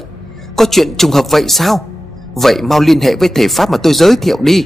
Có chuyện trùng hợp vậy sao? Vậy mau liên hệ với thầy Pháp mà tôi giới thiệu đi.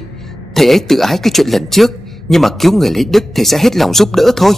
Thầy ấy tự ái cái chuyện lần trước, Nhưng mà cứu người lấy đức Thầy sẽ hết lòng giúp đỡ thôi.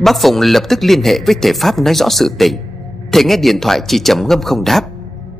Bác Phụng lập tức liên hệ với thầy Pháp nói rõ sự tình. Thầy nghe điện thoại chỉ trầm ngâm không đáp.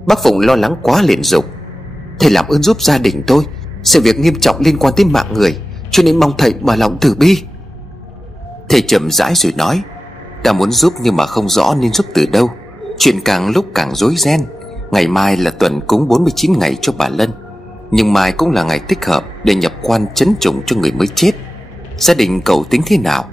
Bác Phụng lo lắng quá liền dục. Thầy làm ơn giúp gia đình tôi. Sự việc nghiêm trọng liên quan tới mạng người, Cho nên mong thầy mở lòng từ bi. Thầy chậm rãi rồi nói, Ta muốn giúp nhưng mà không rõ nên giúp từ đâu. Chuyện càng lúc càng rối ren. Ngày mai là tuần cúng 49 ngày cho bà Lân. Nhưng mai cũng là ngày thích hợp Để nhập quan chấn trùng cho người mới chết. Gia đình cậu tính thế nào?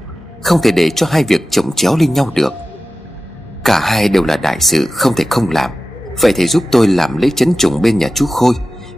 Không thể để cho hai việc chồng chéo lên nhau được. Cả hai đều là đại sự Không thể không làm. Vậy thì giúp tôi làm lễ chấn trùng bên nhà chú Khôi.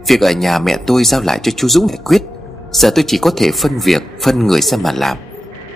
Việc ở nhà mẹ tôi giao lại cho chú Dũng giải quyết. Giờ tôi chỉ có thể phân việc, Phân người ra mà làm.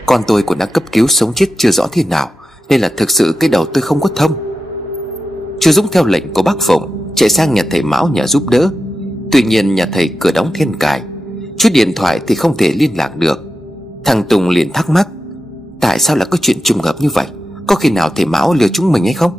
Con tôi cũng đã cấp cứu sống chết chưa rõ thế nào, Nên là thực sự cái đầu tôi không có thông. Chú Dũng theo lệnh của bác Phụng, Chạy sang nhà thầy Mão nhờ giúp đỡ. Tuy nhiên nhà thầy cửa đóng thiên cài. Chút điện thoại thì không thể liên lạc được. Thằng Tùng liền thắc mắc, Tại sao lại có chuyện trùng hợp như vậy? Có khi nào thầy Mão lừa chúng mình hay không?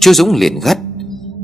Chú Dũng liền gắt.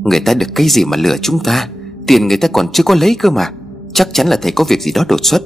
Người ta được cái gì mà lừa chúng ta? Tiền người ta còn chưa có lấy cơ mà. Chắc chắn là thầy có việc gì đó đột xuất.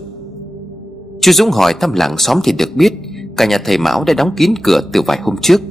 Chú Dũng hỏi thăm làng xóm thì được biết, Cả nhà thầy Mão đã đóng kín cửa từ vài hôm trước.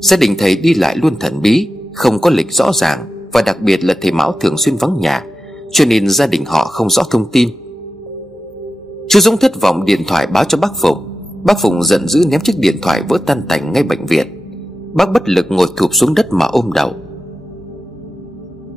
Gia đình thầy đi lại luôn thần bí, Không có lịch rõ ràng, Và đặc biệt là thầy Mão thường xuyên vắng nhà, Cho nên gia đình họ không rõ thông tin. Chú Dũng thất vọng điện thoại báo cho bác Phụng. Bác Phụng giận dữ ném chiếc điện thoại vỡ tan tành ngay bệnh viện. Bác bất lực ngồi thụp xuống đất mà ôm đầu.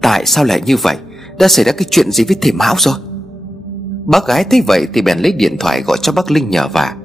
Tại sao lại như vậy? Đã xảy ra cái chuyện gì với thầy Mão rồi? Bác gái thấy vậy thì bèn lấy điện thoại gọi cho bác Linh nhờ vả.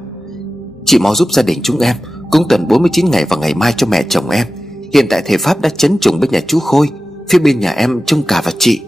Chị mau giúp gia đình chúng em, Cúng tuần 49 ngày vào ngày mai cho mẹ chồng em. Hiện tại thầy Pháp đã chấn trùng bên nhà chú Khôi, Phía bên nhà em trông cả và chị.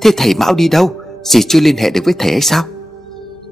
Thế thầy Mão đi đâu? Dì chưa liên hệ được với thầy ấy sao?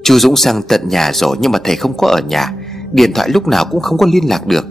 Chú Dũng sang tận nhà rồi Nhưng mà thầy không có ở nhà. Điện thoại lúc nào cũng không có liên lạc được.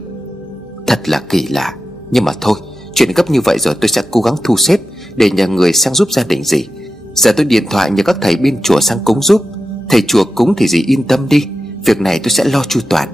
Thật là kỳ lạ. Nhưng mà thôi, Chuyện gấp như vậy rồi tôi sẽ cố gắng thu xếp Để nhờ người sang giúp gia đình gì. Giờ tôi điện thoại nhờ các thầy bên chùa sang cúng giúp. Thầy chùa cúng thì gì yên tâm đi, Việc này tôi sẽ lo chu toàn.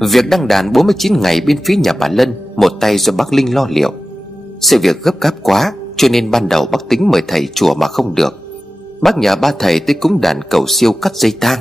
Việc đăng đàn 49 ngày bên phía nhà bà Lân, Một tay do bác Linh lo liệu. Sự việc gấp gáp quá, Cho nên ban đầu bác tính mời thầy chùa mà không được. Bác nhờ ba thầy tới cúng đàn cầu siêu cắt dây tang.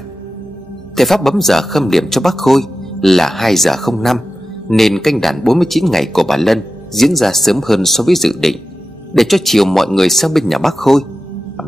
Thầy Pháp bấm giờ khâm điểm cho bác Khôi Là 2 giờ 05 Nên canh đàn 49 ngày của bà Lân Diễn ra sớm hơn so với dự định, Để cho chiều mọi người sang bên nhà bác Khôi.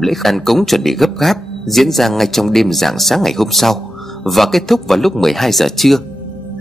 Lễ đàn cúng chuẩn bị gấp gáp Diễn ra ngay trong đêm rạng sáng ngày hôm sau Và kết thúc vào lúc 12 giờ trưa.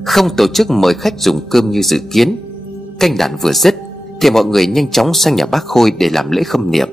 Không tổ chức mời khách dùng cơm như dự kiến. Canh đàn vừa dứt Thì mọi người nhanh chóng sang nhà bác Khôi để làm lễ khâm niệm.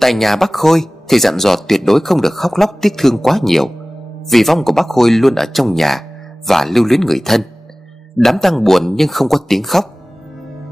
Tại nhà bác Khôi thì dặn dò tuyệt đối không được khóc lóc tiếc thương quá nhiều Vì vong của bác Khôi luôn ở trong nhà Và lưu luyến người thân. Đám tang buồn nhưng không có tiếng khóc.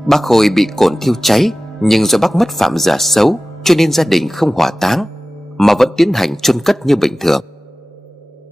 Bác Khôi bị cồn thiêu cháy Nhưng do bác mất phạm giả xấu Cho nên gia đình không hỏa táng Mà vẫn tiến hành chôn cất như bình thường.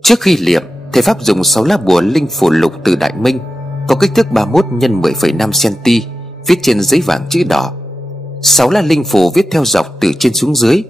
Trước khi liệm Thầy Pháp dùng 6 lá bùa linh phù lục từ Đại Minh Có kích thước 31 x 10,5cm Viết trên giấy vàng chữ đỏ. 6 lá linh phù viết theo dọc từ trên xuống dưới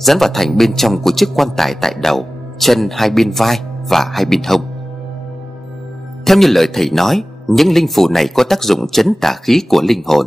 Dán vào thành bên trong của chiếc quan tài tại đầu, Chân hai bên vai và hai bên hông. Theo như lời thầy nói, Những linh phù này có tác dụng chấn tà khí của linh hồn.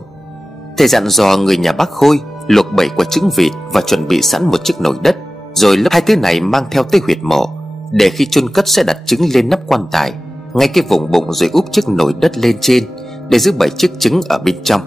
Thầy dặn dò người nhà bác Khôi Luộc bảy quả trứng vịt Và chuẩn bị sẵn một chiếc nồi đất, Rồi lấp hai thứ này mang theo tới huyệt mộ, Để khi chôn cất sẽ đặt trứng lên nắp quan tài, Ngay cái vùng bụng rồi úp chiếc nồi đất lên trên Để giữ bảy chiếc trứng ở bên trong.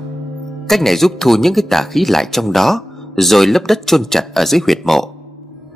Cách này giúp thu những cái tà khí lại trong đó rồi lấp đất chôn chặt ở dưới huyệt mộ.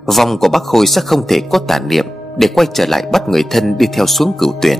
Vòng của bác Khôi sẽ không thể có tà niệm Để quay trở lại bắt người thân đi theo xuống cửu tuyển.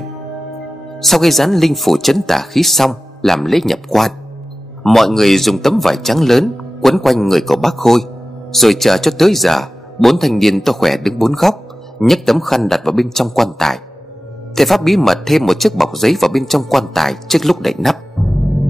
Sau khi dán linh phủ chấn tà khí xong, Làm lễ nhập quan, Mọi người dùng tấm vải trắng lớn Quấn quanh người của bác Khôi, Rồi chờ cho tới giờ, Bốn thanh niên to khỏe đứng bốn góc, nhấc tấm khăn đặt vào bên trong quan tài. Thầy Pháp bí mật thêm một chiếc bọc giấy vào bên trong quan tài Trước lúc đậy nắp.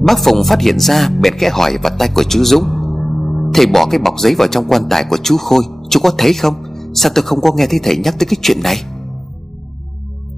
Bác Phùng phát hiện ra bèn khẽ hỏi vào tay của chú Dũng. Thầy bỏ cái bọc giấy vào trong quan tài của chú Khôi. Chú có thấy không? Sao tôi không có nghe thấy thầy nhắc tới cái chuyện này?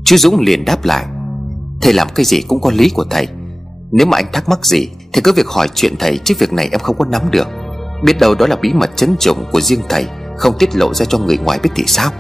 Chú Dũng liền đáp lại. Thầy làm cái gì cũng có lý của thầy. Nếu mà anh thắc mắc gì Thì cứ việc hỏi chuyện thầy, Chứ việc này em không có nắm được. Biết đâu đó là bí mật chấn trọng của riêng thầy, Không tiết lộ ra cho người ngoài biết thì sao?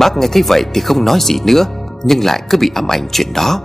Bác nghe thấy vậy thì không nói gì nữa, Nhưng lại cứ bị ám ảnh chuyện đó.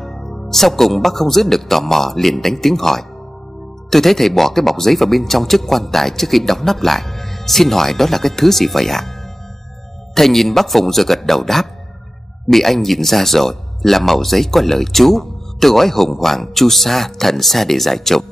Sau cùng bác không giữ được tò mò Liền đánh tiếng hỏi. Tôi thấy thầy bỏ cái bọc giấy vào bên trong chiếc quan tài Trước khi đóng nắp lại. Xin hỏi đó là cái thứ gì vậy ạ? À? Thầy nhìn bác Phùng rồi gật đầu đáp. Bị anh nhìn ra rồi, Là màu giấy có lời chú. Tôi gói hùng hoàng, chu sa, thần sa để giải trục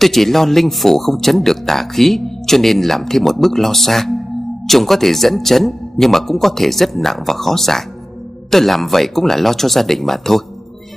Tôi chỉ lo linh phủ không chấn được tà khí, Cho nên làm thêm một bước lo xa. Chúng có thể dẫn chấn, Nhưng mà cũng có thể rất nặng và khó giải. Tôi làm vậy cũng là lo cho gia đình mà thôi.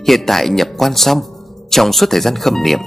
Hiện tại nhập quan xong, Trong suốt thời gian khâm niệm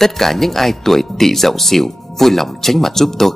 Tất cả những ai tuổi tỵ dậu xỉu Vui lòng tránh mặt giúp tôi.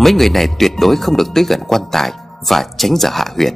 Mấy người này tuyệt đối không được tới gần quan tài Và tránh giờ hạ huyệt.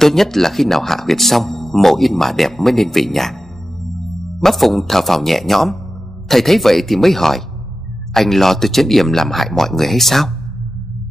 Tốt nhất là khi nào hạ huyệt xong Mộ in mà đẹp mới nên về nhà. Bác Phùng thở phào nhẹ nhõm. Thầy thấy vậy thì mới hỏi, Anh lo tôi chấn yểm làm hại mọi người hay sao?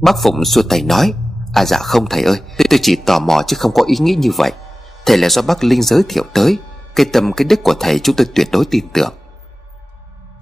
Bác Phụng xua tay nói À dạ không thầy ơi Tôi chỉ tò mò chứ không có ý nghĩ như vậy. Thầy là do bác Linh giới thiệu tới, Cái tâm cái đức của thầy chúng tôi tuyệt đối tin tưởng.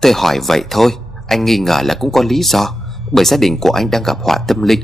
Tôi hỏi vậy thôi, Anh nghi ngờ là cũng có lý do, Bởi gia đình của anh đang gặp họa tâm linh.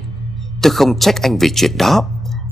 Tôi không trách anh về chuyện đó.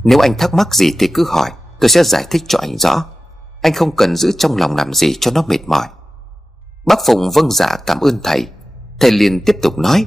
Nếu anh thắc mắc gì thì cứ hỏi, Tôi sẽ giải thích cho anh rõ. Anh không cần giữ trong lòng làm gì cho nó mệt mỏi. Bác Phụng vâng dạ cảm ơn thầy. Thầy liền tiếp tục nói,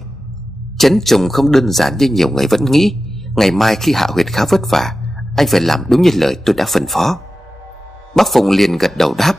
Chấn trùng không đơn giản như nhiều người vẫn nghĩ. Ngày mai khi hạ huyệt khá vất vả, Anh phải làm đúng như lời tôi đã phân phó. Bác Phụng liền gật đầu đáp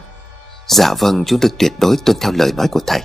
Dạ vâng chúng tôi tuyệt đối tuân theo lời nói của thầy.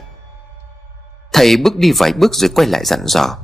Thầy bước đi vài bước rồi quay lại dặn dò.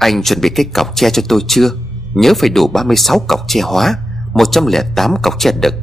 Anh chuẩn bị cái cọc tre cho tôi chưa? Nhớ phải đủ 36 cọc tre hóa 108 cọc tre đực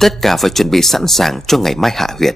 Tất cả phải chuẩn bị sẵn sàng cho ngày mai hạ huyệt.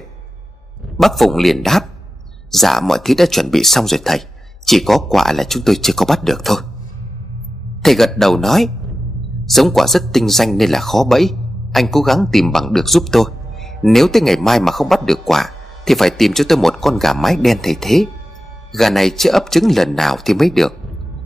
Bác Phụng liền đáp. Dạ mọi thứ đã chuẩn bị xong rồi thầy. Chỉ có quả là chúng tôi chưa có bắt được thôi. Thầy gật đầu nói. Giống quả rất tinh danh nên là khó bẫy. Anh cố gắng tìm bằng được giúp tôi. Nếu tới ngày mai mà không bắt được quả, Thì phải tìm cho tôi một con gà mái đen thay thế. Gà này chưa ấp trứng lần nào thì mới được.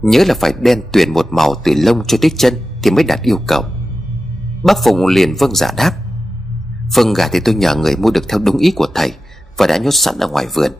Nhớ là phải đen tuyền một màu từ lông cho tới chân Thì mới đạt yêu cầu. Bác Phụng liền vâng giả đáp. Vâng gà thì tôi nhờ người mua được theo đúng ý của thầy Và đã nhốt sẵn ở ngoài vườn.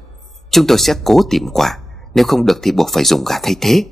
Chúng tôi sẽ cố tìm quả, Nếu không được thì buộc phải dùng gà thay thế.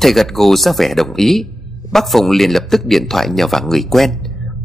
Thầy gật gù ra vẻ đồng ý. Bác Phụng liền lập tức điện thoại nhờ vào người quen,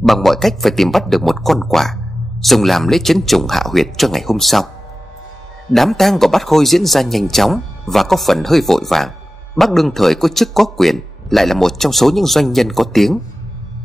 Bằng mọi cách phải tìm bắt được một con quả Dùng làm lễ chấn trùng hạ huyệt cho ngày hôm sau. Đám tang của bác Khôi diễn ra nhanh chóng Và có phần hơi vội vàng. Bác đương thời có chức có quyền, Lại là một trong số những doanh nhân có tiếng.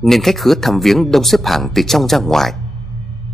Nên khách khứa thăm viếng đông xếp hàng từ trong ra ngoài.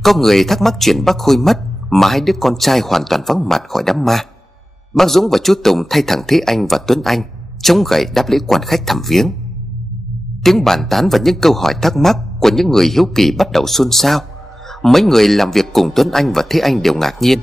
Có người thắc mắc chuyện bác Khôi mất Mà hai đứa con trai hoàn toàn vắng mặt khỏi đám ma. Bác Dũng và chú Tùng thay thẳng Thế Anh và Tuấn Anh Chống gậy đáp lễ quan khách thăm viếng. Tiếng bàn tán và những câu hỏi thắc mắc Của những người hiếu kỳ bắt đầu xôn xao. Mấy người làm việc cùng Tuấn Anh và Thế Anh đều ngạc nhiên,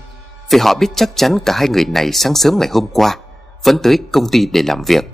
Vì họ biết chắc chắn cả hai người này sáng sớm ngày hôm qua Vẫn tới công ty để làm việc.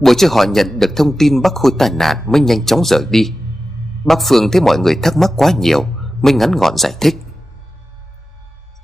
Buổi trưa họ nhận được thông tin bác Khôi tai nạn Mới nhanh chóng rời đi. Bác Phương thấy mọi người thắc mắc quá nhiều Mới ngắn gọn giải thích.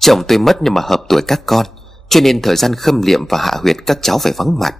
Chồng tôi mất nhưng mà hợp tuổi các con, Cho nên thời gian khâm liệm và hạ huyệt các cháu phải vắng mặt.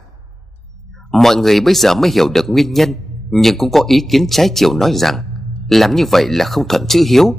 Mọi người bây giờ mới hiểu được nguyên nhân, Nhưng cũng có ý kiến trái chiều nói rằng, Làm như vậy là không thuận chữ hiếu.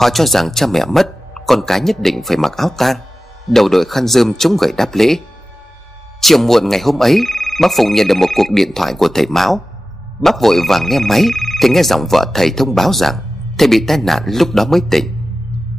Họ cho rằng cha mẹ mất, Con cái nhất định phải mặc áo tang. Đầu đội khăn rơm chống gậy đáp lễ. Chiều muộn ngày hôm ấy, Bác Phụng nhận được một cuộc điện thoại của thầy Mão Bác vội vàng nghe máy, Thì nghe giọng vợ thầy thông báo rằng Thầy bị tai nạn lúc đó mới tỉnh.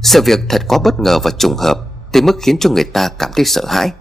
Sự việc thật quá bất ngờ và trùng hợp, Tới mức khiến cho người ta cảm thấy sợ hãi.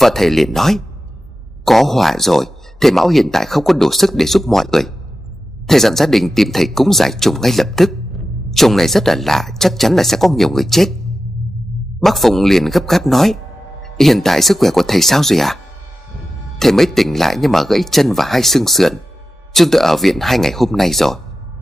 Vợ thầy liền nói, Có hỏa rồi, Thầy Mão hiện tại không có đủ sức để giúp mọi người. Thầy dặn gia đình tìm thầy cúng giải trùng ngay lập tức. Trùng này rất là lạ, Chắc chắn là sẽ có nhiều người chết. Bác Phụng liền gấp gáp nói, Hiện tại sức khỏe của thầy sao rồi à Thầy mới tỉnh lại nhưng mà gãy chân và hai xương sườn. Chúng tôi ở viện hai ngày hôm nay rồi.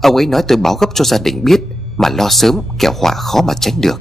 Ông ấy nói tôi báo gấp cho gia đình biết, Mà lo sớm, kẻo họa khó mà tránh được.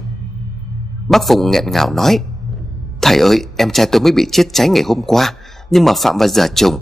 Bác Phụng nghẹn ngào nói, Thầy ơi, em trai tôi mới bị chết cháy ngày hôm qua, Nhưng mà phạm vào giờ trùng.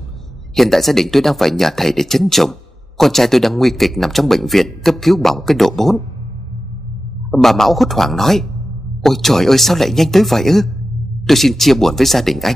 Hiện tại gia đình tôi đang phải nhờ thầy để chấn trùng. Con trai tôi đang nguy kịch nằm trong bệnh viện, Cấp cứu bỏng cái độ 4 Bà Mão hốt hoảng nói, Ôi trời ơi, sao lại nhanh tới vậy ư? Tôi xin chia buồn với gia đình anh.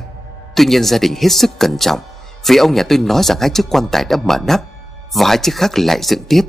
Tuy nhiên gia đình hết sức cẩn trọng, Vì ông nhà tôi nói rằng hai chiếc quan tài đã mở nắp Và hai chiếc khác lại dựng tiếp.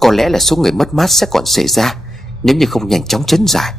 Có lẽ là số người mất mát sẽ còn xảy ra, Nếu như không nhanh chóng chấn giải.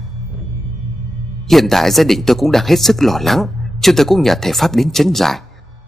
Hiện tại gia đình tôi cũng đang hết sức lo lắng Chúng tôi cũng nhờ thầy Pháp đến chấn giải.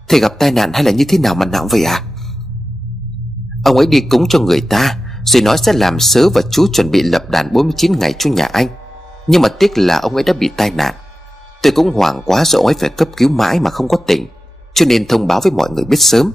Thầy gặp tai nạn hay là như thế nào mà nặng vậy à? Ông ấy đi cúng cho người ta, Rồi nói sẽ làm sớ và chú chuẩn bị lập đàn 49 ngày cho nhà anh. Nhưng mà tiếc là ông ấy đã bị tai nạn. Tôi cũng hoảng quá rồi ông ấy phải cấp cứu mãi mà không có tỉnh, Cho nên thông báo với mọi người biết sớm.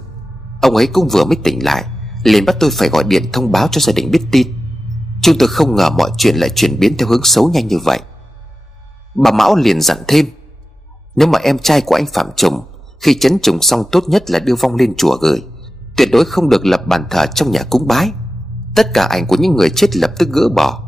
Ông ấy cũng vừa mới tỉnh lại, liền bắt tôi phải gọi điện thông báo cho gia đình biết tin. Chúng tôi không ngờ mọi chuyện lại chuyển biến theo hướng xấu nhanh như vậy. Bà Mão liền dặn thêm, Nếu mà em trai của anh Phạm Trùng, Khi chấn trùng xong tốt nhất là đưa vong lên chùa gửi. Tuyệt đối không được lập bàn thờ trong nhà cúng bái. Tất cả ảnh của những người chết lập tức gỡ bỏ.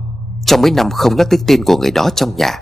Trong mấy năm không nhắc tới tên của người đó trong nhà.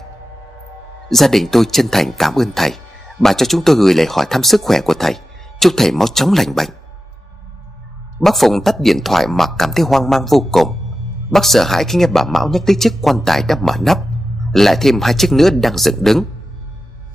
Gia đình tôi chân thành cảm ơn thầy. Bà cho chúng tôi gửi lời hỏi thăm sức khỏe của thầy. Chúc thầy mau chóng lành bệnh. Bác Phùng tắt điện thoại mà cảm thấy hoang mang vô cùng. Bác sợ hãi khi nghe bà Mão nhắc tới chiếc quan tài đã mở nắp. Lại thêm hai chiếc nữa đang dựng đứng.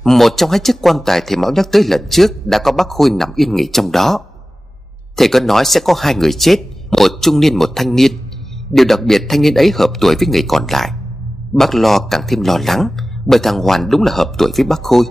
Một trong hai chiếc quan tài thì Mão nhắc tới lần trước Đã có bác Khôi nằm yên nghỉ trong đó. Thầy có nói sẽ có hai người chết, Một trung niên, một thanh niên. Điều đặc biệt thanh niên ấy hợp tuổi với người còn lại. Bác lo càng thêm lo lắng, Bởi thằng Hoàn đúng là hợp tuổi với bác Khôi.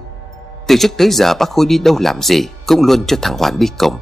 Từ trước tới giờ bác Khôi đi đâu làm gì Cũng luôn cho thằng Hoàn đi cùng.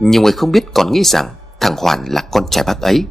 Nhiều người không biết còn nghĩ rằng Thằng Hoàn là con trai bác ấy.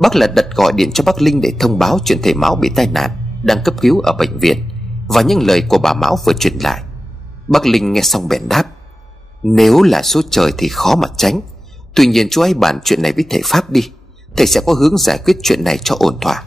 Bác là đặt gọi điện cho bác Linh để thông báo chuyện thầy Mão bị tai nạn Đang cấp cứu ở bệnh viện Và những lời của bà Mão vừa truyền lại. Bác Linh nghe xong bèn đáp. Nếu là số trời thì khó mà tránh. Tuy nhiên chú hãy bàn chuyện này với thầy Pháp đi. Thầy sẽ có hướng giải quyết chuyện này cho ổn thỏa.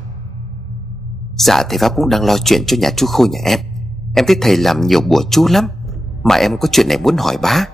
Dạ thầy Pháp cũng đang lo chuyện cho nhà chú Khôi nhà em. Em thấy thầy làm nhiều bùa chú lắm. Mà em có chuyện này muốn hỏi bá.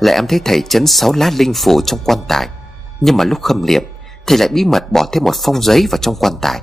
Là em thấy thầy chấn sáu lá linh phù trong quan tài. Nhưng mà lúc khâm liệm, Thầy lại bí mật bỏ thêm một phong giấy vào trong quan tài.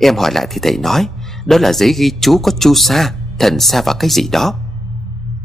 Em hỏi lại thì thầy nói, Đó là giấy ghi chú có chu sa, Thần sa và cái gì đó.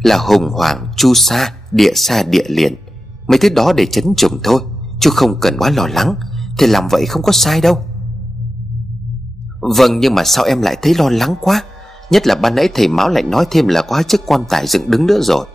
Là hùng hoàng chu sa. Địa xa địa liền. Mấy thứ đó để chấn trùng thôi, Chứ không cần quá lo lắng, thì làm vậy không có sai đâu. Vâng nhưng mà sao em lại thấy lo lắng quá? Nhất là ban nãy thầy Mão lại nói thêm là có hai chiếc quan tài dựng đứng nữa rồi.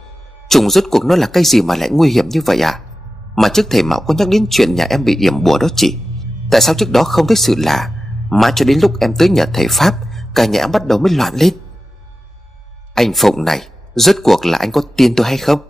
Trùng rốt cuộc nó là cái gì mà lại nguy hiểm như vậy à? Mà trước thầy Mão có nhắc đến chuyện nhà em bị yểm bùa đó chị. Tại sao trước đó không thấy sự lạ, Mãi cho đến lúc em tới nhà thầy Pháp, Cả nhà em bắt đầu mới loạn lên. Anh Phụng này, Rốt cuộc là anh có tin tôi hay không?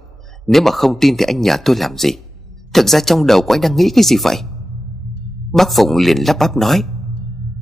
Nếu mà không tin thì anh nhờ tôi làm gì? Thực ra trong đầu của anh đang nghĩ cái gì vậy? Bác Phụng liền lắp bắp nói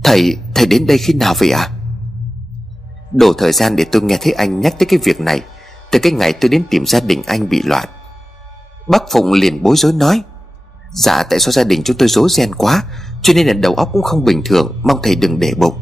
Thầy, thầy đến đây khi nào vậy à Đổ thời gian để tôi nghe thấy anh nhắc tới cái việc này Từ cái ngày tôi đến tìm gia đình anh bị loạn. Bác Phụng liền bối rối nói Dạ tại sao gia đình chúng tôi rối ren quá Cho nên là đầu óc cũng không bình thường Mong thầy đừng để bụng.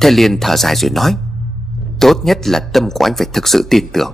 Thầy liền thở dài rồi nói Tốt nhất là tâm của anh phải thực sự tin tưởng.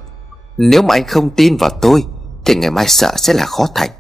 Nếu mà anh không tin vào tôi, Thì ngày mai sợ sẽ là khó thành.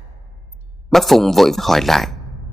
Bác Phụng vội hỏi lại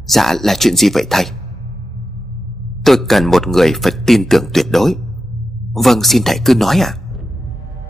Dạ là chuyện gì vậy thầy? Tôi cần một người phải tin tưởng tuyệt đối. Vâng xin thầy cứ nói ạ. À.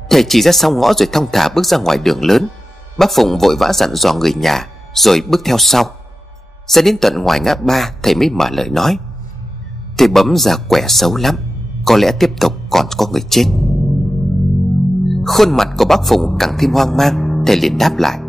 Thầy chỉ ra sau ngõ rồi thong thả bước ra ngoài đường lớn. Bác Phụng vội vã dặn dò người nhà, Rồi bước theo sau. Ra đến tận ngoài ngã ba, Thầy mới mở lời nói Thầy bấm ra quẻ xấu lắm, Có lẽ tiếp tục còn có người chết. Khuôn mặt của bác Phụng càng thêm hoang mang, Thầy liền đáp lại.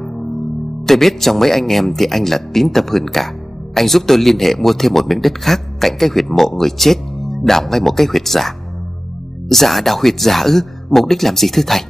Tôi biết trong mấy anh em thì anh là tín tâm hơn cả. Anh giúp tôi liên hệ mua thêm một miếng đất khác Cạnh cái huyệt mộ người chết, Đào ngay một cái huyệt giả. Dạ đào huyệt giả ư? Mục đích làm gì thưa thầy?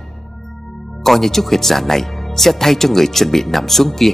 Coi như chiếc huyệt giả này Sẽ thay cho người chuẩn bị nằm xuống kia.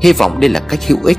Hy vọng đây là cách hữu ích.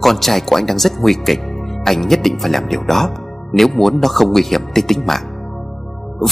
Con trai của anh đang rất nguy kịch. Anh nhất định phải làm điều đó, Nếu muốn nó không nguy hiểm tới tính mạng.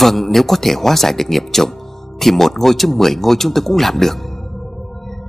Vâng nếu có thể hóa giải được nghiệp chủng." Thì một ngôi chứ mười ngôi chúng tôi cũng làm được.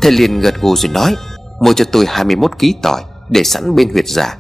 Thầy liền gật gù rồi nói Mua cho tôi 21 ký tỏi Để sẵn bên huyệt giả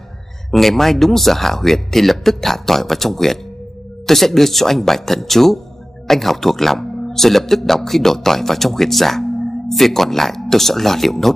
Ngày mai đúng giờ hạ huyệt Thì lập tức thả tỏi vào trong huyệt. Tôi sẽ đưa cho anh bài thần chú. Anh học thuộc lòng, Rồi lập tức đọc khi đổ tỏi vào trong huyệt giả Việc còn lại tôi sẽ lo liệu nốt.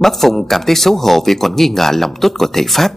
Bác Phùng cảm thấy xấu hổ Vì còn nghi ngờ lòng tốt của thầy Pháp.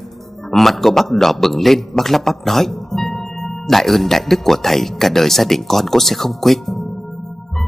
Mặt của bác đỏ bừng lên, Bác lắp bắp nói Đại ơn đại đức của thầy, Cả đời gia đình con cũng sẽ không quên.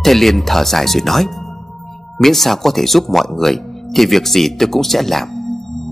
Thầy liền thở dài rồi nói, Miễn sao có thể giúp mọi người, Thì việc gì tôi cũng sẽ làm.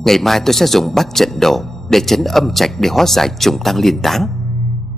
Ngày mai tôi sẽ dùng bắt trận đồ Để chấn âm trạch để hóa giải trùng tăng liên táng.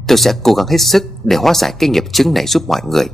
Tôi sẽ cố gắng hết sức Để hóa giải cái nghiệp chứng này giúp mọi người.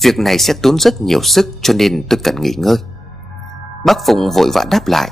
Việc này sẽ tốn rất nhiều sức Cho nên tôi cần nghỉ ngơi. Bác Phụng vội vã đáp lại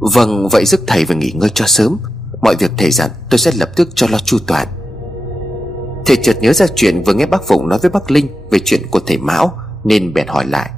Vâng vậy giúp thầy về nghỉ ngơi cho sớm. Mọi việc thầy dặn tôi sẽ lập tức cho lo chu toàn. Thầy chợt nhớ ra chuyện vừa nghe bác Phụng nói với bác Linh Về chuyện của thầy Mão, Nên bèn hỏi lại.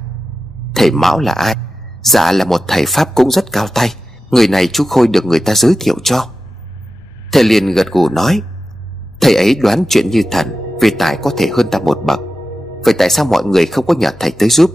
Thầy Mão là ai? Dạ là một thầy Pháp cũng rất cao tay. Người này chú Khôi được người ta giới thiệu cho. Thầy liền gật gù nói, Thầy ấy đoán chuyện như thần, Vì tài có thể hơn ta một bậc. Vậy tại sao mọi người không có nhờ thầy tới giúp?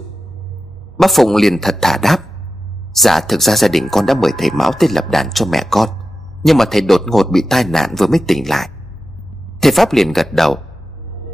Bác Phụng liền thật thà đáp Dạ thực ra gia đình con đã mời thầy Mão tới lập đàn cho mẹ con. Nhưng mà thầy đột ngột bị tai nạn vừa mới tỉnh lại. Thầy Pháp liền gật đầu.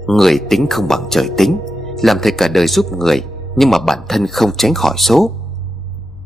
Người tính không bằng trời tính, Làm thầy cả đời giúp người, Nhưng mà bản thân không tránh khỏi số.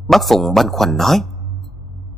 Bác Phùng băn khoăn nói,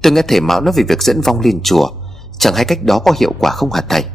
Tôi nghe thầy Mão nói về việc dẫn vong lên chùa, Chẳng hay cách đó có hiệu quả không hả thầy?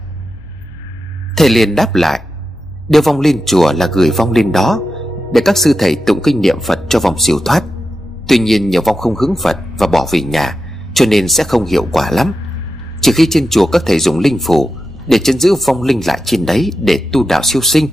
Thầy liền đáp lại, Đưa vong lên chùa là gửi vong lên đó, Để các sư thầy tụng kinh niệm Phật cho vong siêu thoát. Tuy nhiên nhiều vong không hướng Phật Và bỏ về nhà, Cho nên sẽ không hiệu quả lắm. Trừ khi trên chùa các thầy dùng linh phủ để chấn giữ vong linh lại trên đấy Để tu đạo siêu sinh.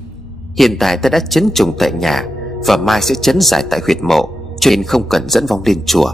Hiện tại ta đã chấn trùng tại nhà Và mai sẽ chấn giải tại huyệt mộ, Cho nên không cần dẫn vong lên chùa.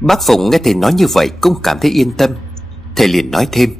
Bác Phụng nghe thầy nói như vậy Cũng cảm thấy yên tâm. Thầy liền nói thêm,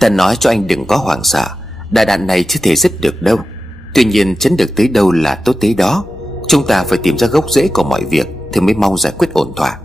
Ta nói cho anh đừng có hoảng sợ, Đại đạn này chưa thể dứt được đâu. Tuy nhiên chấn được tới đâu là tốt tới đó. Chúng ta phải tìm ra gốc rễ của mọi việc Thì mới mong giải quyết ổn thỏa.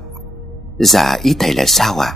Dạ ý thầy là sao à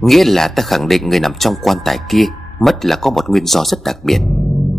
Nghĩa là ta khẳng định người nằm trong quan tài kia Mất là có một nguyên do rất đặc biệt.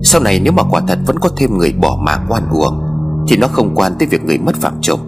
Sau này nếu mà quả thật vẫn có thêm người bỏ mạng oan uổng, Thì nó không quan tới việc người mất phạm trùng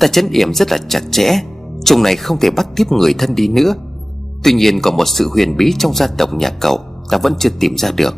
Ta chấn yểm rất là chặt chẽ, Trùng này không thể bắt tiếp người thân đi nữa. Tuy nhiên còn một sự huyền bí trong gia tộc nhà cậu, Ta vẫn chưa tìm ra được.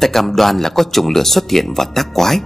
Ta cam đoan là có trùng lửa xuất hiện và tác quái.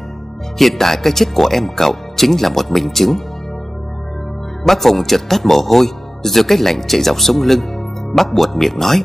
Hiện tại cái chết của em cậu Chính là một minh chứng. Bác Phùng chợt toát mồ hôi, Rồi cái lạnh chạy dọc sống lưng. Bác buột miệng nói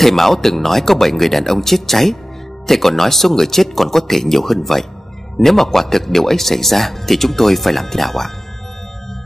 Thầy Mão từng nói có 7 người đàn ông chết cháy. Thầy còn nói số người chết còn có thể nhiều hơn vậy. Nếu mà quả thực điều ấy xảy ra, Thì chúng tôi phải làm thế nào ạ?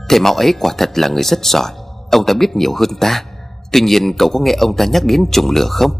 Thầy Mão ấy quả thật là người rất giỏi. Ông ta biết nhiều hơn ta. Tuy nhiên, cậu có nghe ông ta nhắc đến trùng lửa không?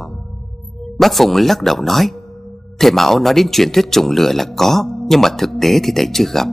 Bác Phùng lắc đầu nói, Thầy Mão nói đến truyền thuyết trùng lửa là có, Nhưng mà thực tế thì thầy chưa gặp.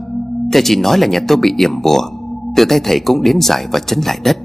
Thầy chỉ nói là nhà tôi bị yểm bùa. Từ tay thầy cũng đến giải và chấn lại đất.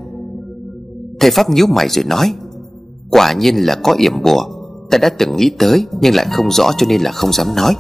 Thầy Pháp nhíu mày rồi nói Quả nhiên là có yểm bùa. Ta đã từng nghĩ tới, Nhưng lại không rõ cho nên là không dám nói.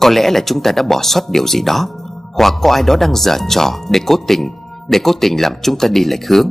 Có lẽ là chúng ta đã bỏ sót điều gì đó, Hoặc có ai đó đang giở trò Để cố tình, Để cố tình làm chúng ta đi lệch hướng.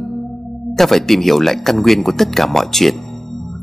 Ta phải tìm hiểu lại căn nguyên của tất cả mọi chuyện.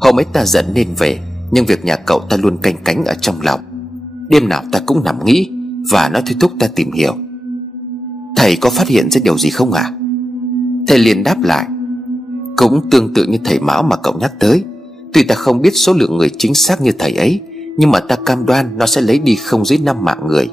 Hôm ấy ta dẫn nên về, Nhưng việc nhà cậu ta luôn canh cánh ở trong lòng. Đêm nào ta cũng nằm nghĩ, Và nó thôi thúc ta tìm hiểu. Thầy có phát hiện ra điều gì không à Thầy liền đáp lại. Cũng tương tự như thầy Mão mà cậu nhắc tới. Tuy ta không biết số lượng người chính xác như thầy ấy, Nhưng mà ta cam đoan nó sẽ lấy đi không dưới năm mạng người.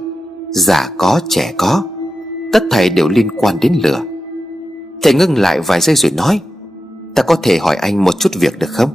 Già có, trẻ có, Tất thầy đều liên quan đến lửa. Thầy ngưng lại vài giây rồi nói, Ta có thể hỏi anh một chút việc được không?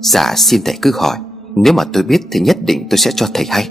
Dạ xin thầy cứ hỏi, Nếu mà tôi biết thì nhất định tôi sẽ cho thầy hay.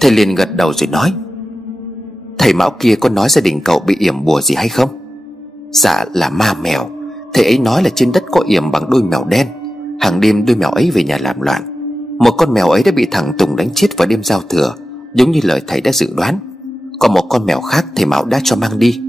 Thầy liền gật đầu rồi nói, Thầy Mão kia có nói gia đình cậu bị yểm bùa gì hay không? Dạ là ma mèo. Thầy ấy nói là trên đất có yểm bằng đôi mèo đen. Hàng đêm đôi mèo ấy về nhà làm loạn. Một con mèo ấy đã bị thằng Tùng đánh chết vào đêm giao thừa, Giống như lời thầy đã dự đoán. Còn một con mèo khác thầy Mão đã cho mang đi.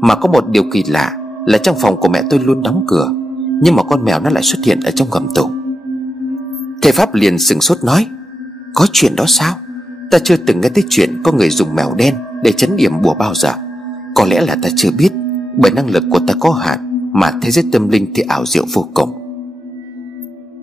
Mà có một điều kỳ lạ Là trong phòng của mẹ tôi luôn đóng cửa, Nhưng mà con mèo nó lại xuất hiện ở trong gầm tủ Thầy Pháp liền sừng sốt nói, Có chuyện đó sao? Ta chưa từng nghe tới chuyện có người dùng mèo đen Để chấn điểm bùa bao giờ. Có lẽ là ta chưa biết, Bởi năng lực của ta có hạn mà thế giới tâm linh thì ảo diệu vô cùng.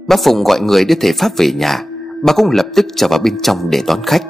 Bác Phụng gọi người đưa thầy Pháp về nhà, Bà cũng lập tức trở vào bên trong để đón khách.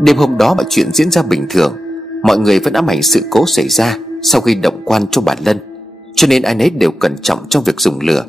Đêm hôm đó mọi chuyện diễn ra bình thường, Mọi người vẫn ám ảnh sự cố xảy ra Sau khi động quan cho bà Lân, Cho nên ai nấy đều cẩn trọng trong việc dùng lửa.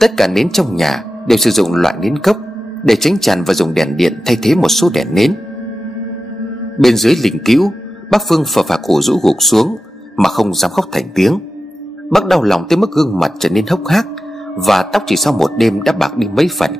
Tất cả nến trong nhà Đều sử dụng loại nến cốc Để tránh tràn và dùng đèn điện thay thế một số đèn nến. Bên dưới linh cứu Bác Phương phờ phạc cổ rũ gục xuống Mà không dám khóc thành tiếng. Bác đau lòng tới mức gương mặt trở nên hốc hác Và tóc chỉ sau một đêm đã bạc đi mấy phần.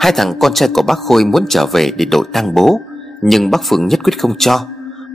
Hai thằng con trai của bác Khôi muốn trở về để đổi tang bố, Nhưng bác Phương nhất quyết không cho.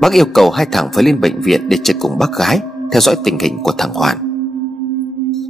Bác yêu cầu hai thằng phải lên bệnh viện để chơi cùng bác gái, Theo dõi tình hình của thằng Hoàn.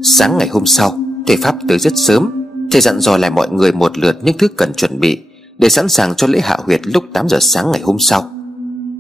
Sáng ngày hôm sau Thầy Pháp tới rất sớm, Thầy dặn dò lại mọi người một lượt những thứ cần chuẩn bị Để sẵn sàng cho lễ hạ huyệt lúc 8 giờ sáng ngày hôm sau.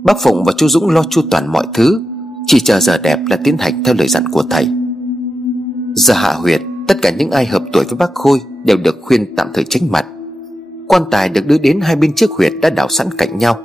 Bác Phụng và chú Dũng lo chu toàn mọi thứ chỉ chờ giờ đẹp là tiến hành theo lời dặn của thầy. Giờ hạ huyệt, Tất cả những ai hợp tuổi với bác Khôi Đều được khuyên tạm thời tránh mặt. Quan tài được đưa đến hai bên chiếc huyệt đã đào sẵn cạnh nhau.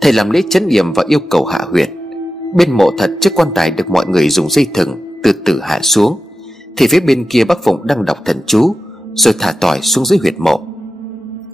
Thầy làm lễ chấn yểm và yêu cầu hạ huyệt. Bên mộ thật chiếc quan tài được mọi người dùng dây thừng Từ từ hạ xuống. Thì phía bên kia bác Phụng đang đọc thần chú, Rồi thả tỏi xuống dưới huyệt mộ.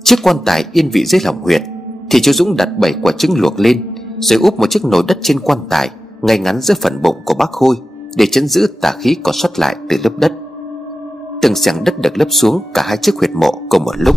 Chiếc quan tài yên vị dưới lòng huyệt, Thì chú Dũng đặt bảy quả trứng luộc lên, Rồi úp một chiếc nồi đất trên quan tài. Ngay ngắn giữa phần bụng của bác Khôi, Để chấn giữ tà khí còn xuất lại từ lớp đất. Từng xẻng đất được lấp xuống Cả hai chiếc huyệt mộ cùng một lúc.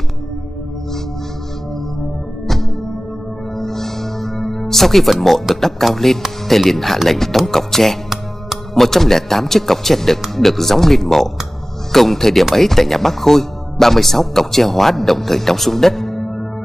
Sau khi phần mộ được đắp cao lên, Thầy liền hạ lệnh đóng cọc tre. 108 chiếc cọc tre đực được gióng lên mộ. Cùng thời điểm ấy tại nhà bác Khôi 36 cọc tre hóa đồng thời đóng xuống đất.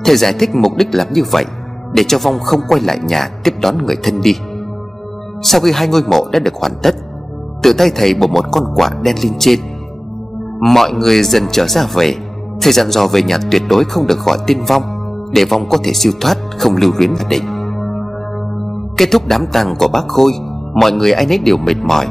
Thầy giải thích mục đích làm như vậy, Để cho vong không quay lại nhà tiếp đón người thân đi. Sau khi hai ngôi mộ đã được hoàn tất, Tự tay thầy bổ một con quả đen lên trên. Mọi người dần trở ra về. Thầy dặn dò về nhà tuyệt đối không được gọi tên vong, Để vong có thể siêu thoát, Không lưu luyến ở định Kết thúc đám tang của bác Khôi, Mọi người ai nấy đều mệt mỏi.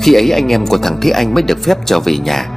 Khi ấy anh em của thằng Thế Anh mới được phép trở về nhà.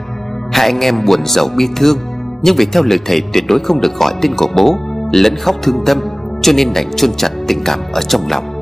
Hai anh em buồn giàu bi thương, Nhưng vì theo lời thầy tuyệt đối không được gọi tên của bố, Lẫn khóc thương tâm, Cho nên đành chôn chặt tình cảm ở trong lòng.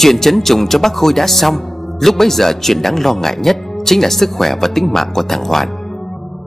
Chuyện chấn trùng cho bác Khôi đã xong. Lúc bấy giờ chuyện đáng lo ngại nhất Chính là sức khỏe và tính mạng của thằng Hoàn.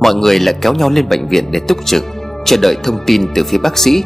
Mọi người lại kéo nhau lên bệnh viện để túc trực, Chờ đợi thông tin từ phía bác sĩ.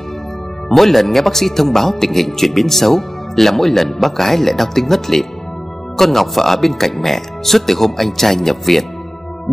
Mỗi lần nghe bác sĩ thông báo tình hình chuyển biến xấu Là mỗi lần bác gái lại đau tinh ngất lịm. Con Ngọc phải ở bên cạnh mẹ Suốt từ hôm anh trai nhập viện.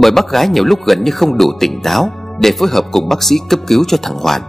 Bởi bác gái nhiều lúc gần như không đủ tỉnh táo Để phối hợp cùng bác sĩ cấp cứu cho thằng Hoàn.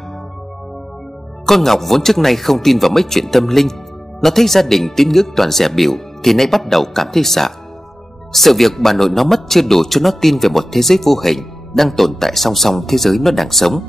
Con Ngọc vốn trước nay không tin vào mấy chuyện tâm linh nó thấy gia đình tín ngưỡng toàn rẻ biểu, Thì nay bắt đầu cảm thấy sợ. Sự việc bà nội nó mất chưa đủ cho nó tin về một thế giới vô hình Đang tồn tại song song thế giới nó đang sống.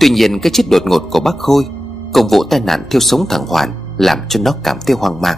Tuy nhiên cái chết đột ngột của bác Khôi, Cùng vụ tai nạn thiêu sống thằng Hoàn Làm cho nó cảm thấy hoang mang.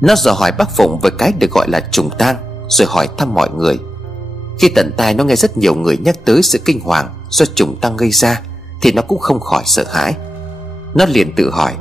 Nó dò hỏi bác Phụng về cái được gọi là trùng tang, Rồi hỏi thăm mọi người. Khi tận tai nó nghe rất nhiều người nhắc tới sự kinh hoàng Do trùng tang gây ra, Thì nó cũng không khỏi sợ hãi. Nó liền tự hỏi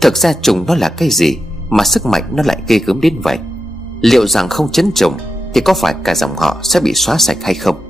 Thực ra trùng nó là cái gì Mà sức mạnh nó lại ghê gớm đến vậy? Liệu rằng không chấn trùng Thì có phải cả dòng họ sẽ bị xóa sạch hay không?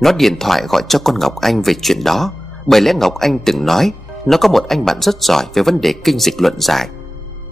Nó điện thoại gọi cho con Ngọc Anh về chuyện đó, Bởi lẽ Ngọc Anh từng nói Nó có một anh bạn rất giỏi về vấn đề kinh dịch luận giải.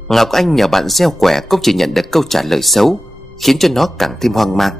Ngọc Anh nhờ bạn gieo quẻ cũng chỉ nhận được câu trả lời xấu, Khiến cho nó càng thêm hoang mang.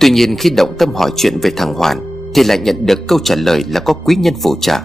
Tuy nhiên khi động tâm hỏi chuyện về thằng Hoàn Thì lại nhận được câu trả lời là có quý nhân phù trợ.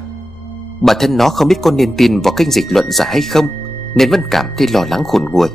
Bản thân nó không biết có nên tin vào kinh dịch luận giả hay không, Nên vẫn cảm thấy lo lắng khôn nguôi.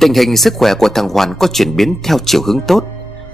Tình hình sức khỏe của thằng Hoàn có chuyển biến theo chiều hướng tốt.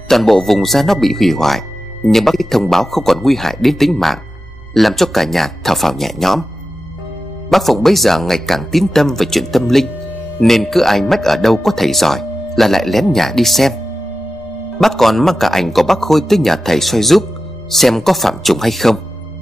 Toàn bộ vùng da nó bị hủy hoại, Nhưng bác sĩ thông báo không còn nguy hại đến tính mạng, Làm cho cả nhà thở phào nhẹ nhõm. Bác Phụng bây giờ ngày càng tín tâm về chuyện tâm linh, Nên cứ ai mách ở đâu có thầy giỏi Là lại lén nhà đi xem. Bác còn mang cả ảnh của bác Khôi tới nhà thầy xoay giúp, Xem có phạm trùng hay không.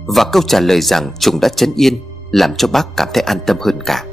Và câu trả lời rằng trùng đã chấn yên, Làm cho bác cảm thấy an tâm hơn cả.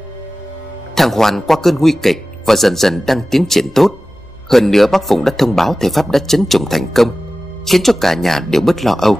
Thằng Hoàn qua cơn nguy kịch Và dần dần đang tiến triển tốt. Hơn nữa bác Phụng đã thông báo thầy Pháp đã chấn trùng thành công, Khiến cho cả nhà đều bớt lo âu.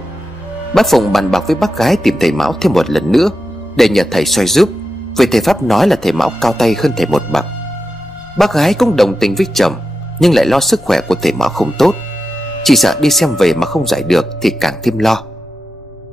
Bác Phụng bàn bạc với bác gái tìm thầy Mão thêm một lần nữa, Để nhờ thầy xoay giúp, Vì thầy Pháp nói là thầy Mão cao tay hơn thầy một bậc. Bác gái cũng đồng tình với chồng, Nhưng lại lo sức khỏe của thầy Mão không tốt. Chỉ sợ đi xem về mà không giải được Thì càng thêm lo.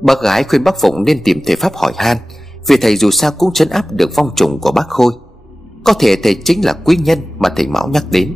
Bác gái khuyên bác Phụng nên tìm thầy Pháp hỏi han, Vì thầy dù sao cũng chấn áp được vong trùng của bác Khôi. Có thể thầy chính là quý nhân mà thầy Mão nhắc đến.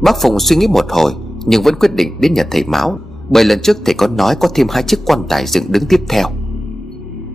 Bác Phụng suy nghĩ một hồi, Nhưng vẫn quyết định đến nhà thầy Mão, Bởi lần trước thầy có nói có thêm hai chiếc quan tài dựng đứng tiếp theo.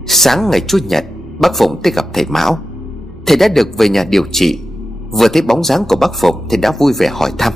Sáng ngày Chủ nhật, Bác Phụng tới gặp thầy Mão. Thầy đã được về nhà điều trị. Vừa thấy bóng dáng của bác Phụng Thì đã vui vẻ hỏi thăm.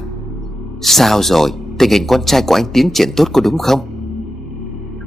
Sao rồi? Tình hình con trai của anh tiến triển tốt có đúng không?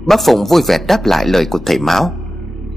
Bác Phụng vui vẻ đáp lại lời của thầy Mão.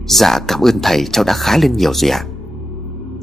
Dạ cảm ơn thầy, cháu đã khá lên nhiều rồi ạ. À.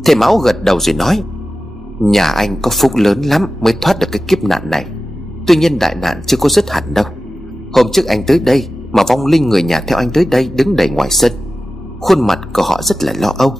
Thầy Mão gật đầu rồi nói, Nhà anh có phúc lớn lắm Mới thoát được cái kiếp nạn này. Tuy nhiên đại nạn chưa có dứt hẳn đâu. Hôm trước anh tới đây Mà vong linh người nhà theo anh tới đây đứng đầy ngoài sân, Khuôn mặt của họ rất là lo âu.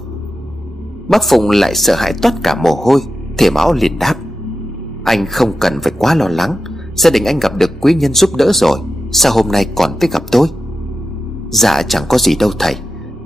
Bác Phụng lại sợ hãi toát cả mồ hôi, Thầy Mão liền đáp, Anh không cần phải quá lo lắng, Gia đình anh gặp được quý nhân giúp đỡ rồi. Sao hôm nay còn tới gặp tôi? Dạ chẳng có gì đâu thầy.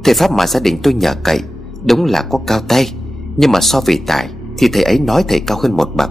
Thầy Pháp mà gia đình tôi nhờ cậy, Đúng là có cao tay. Nhưng mà so về tài, Thì thầy ấy nói thầy cao hơn một bậc.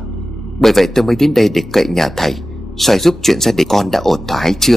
Bởi vậy tôi mới đến đây để cậy nhà thầy xoay giúp chuyện gia đình con đã ổn thỏa hay chưa?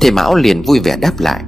Thầy Mão liền vui vẻ đáp lại.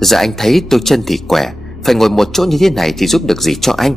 Dạ anh thấy tôi chân thì quẻ Phải ngồi một chỗ như thế này thì giúp được gì cho anh?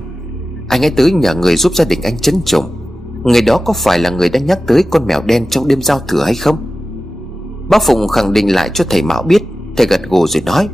Anh ấy tới nhờ người giúp gia đình anh chấn trùng. Người đó có phải là người đã nhắc tới con mèo đen trong đêm giao thừa hay không? Bác Phụng khẳng định lại cho thầy Mão biết, Thầy gật gù rồi nói,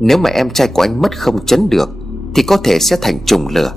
Nếu mà em trai của anh mất không chấn được, Thì có thể sẽ thành trùng lửa.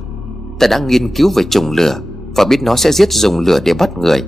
Ta đã nghiên cứu về trùng lửa Và biết nó sẽ giết dùng lửa để bắt người.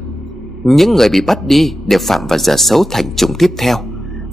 Những người bị bắt đi Đều phạm vào giờ xấu thành trùng tiếp theo,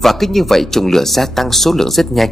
Và cứ như vậy trùng lửa gia tăng số lượng rất nhanh.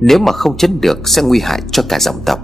Nếu mà không chấn được Sẽ nguy hại cho cả dòng tộc.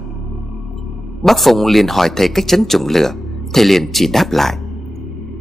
Bác Phụng liền hỏi thầy cách chấn trùng lửa. Thầy liền chỉ đáp lại.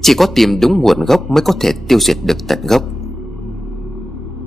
Chỉ có tìm đúng nguồn gốc mới có thể tiêu diệt được tận gốc.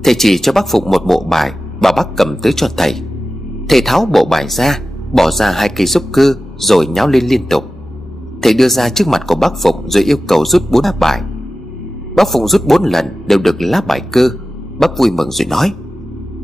Thầy chỉ cho bác Phụng một bộ bài, Bảo bác cầm tới cho thầy. Thầy tháo bộ bài ra, Bỏ ra hai cây xúc cư Rồi nháo lên liên tục. Thầy đưa ra trước mặt của bác Phụng Rồi yêu cầu rút bốn lá bài. Bác Phụng rút bốn lần đều được lá bài cơ. Bác vui mừng rồi nói,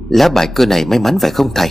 Lá bài cơ này may mắn phải không thầy?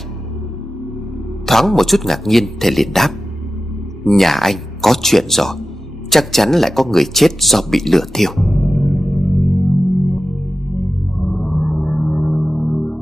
Thoáng một chút ngạc nhiên, Thầy liền đáp, Nhà anh có chuyện rồi. Chắc chắn lại có người chết do bị lửa thiêu.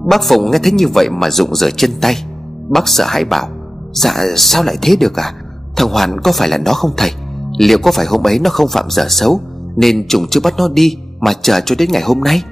Bác Phụng nghe thấy như vậy mà rụng rời chân tay. Bác sợ hãi bảo Dạ sao lại thế được à? Thằng Hoàn có phải là nó không thầy? Liệu có phải hôm ấy nó không phạm giờ xấu, Nên trùng chưa bắt nó đi Mà chờ cho đến ngày hôm nay?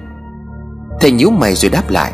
Thầy nhíu mày rồi đáp lại,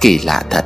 Kỳ lạ thật,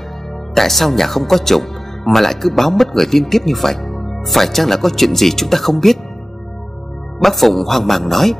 Tại sao nhà không có trùng Mà lại cứ báo mất người liên tiếp như vậy? Phải chăng là có chuyện gì chúng ta không biết? Bác Phụng hoang mang nói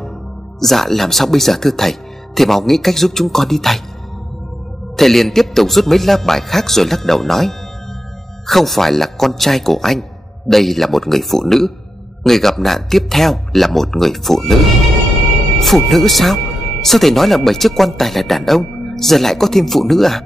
Dạ làm sao bây giờ thưa thầy? Thầy mau nghĩ cách giúp chúng con đi thầy. Thầy liền tiếp tục rút mấy lá bài khác rồi lắc đầu nói, Không phải là con trai của anh, Đây là một người phụ nữ. Người gặp nạn tiếp theo là một người phụ nữ. Phụ nữ sao? Sao thầy nói là bảy chiếc quan tài là đàn ông, Giờ lại có thêm phụ nữ à?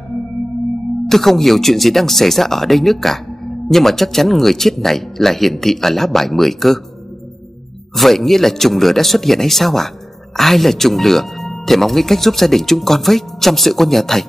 Tôi không hiểu chuyện gì đang xảy ra ở đây nữa cả. Nhưng mà chắc chắn người chết này Là hiển thị ở lá bài 10 cơ. Vậy nghĩa là trùng lửa đã xuất hiện hay sao à Ai là trùng lửa? Thầy mong nghĩ cách giúp gia đình chúng con với, Chăm sự con nhà thầy.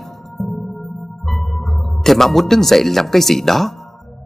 Thầy Mão muốn đứng dậy làm cái gì đó,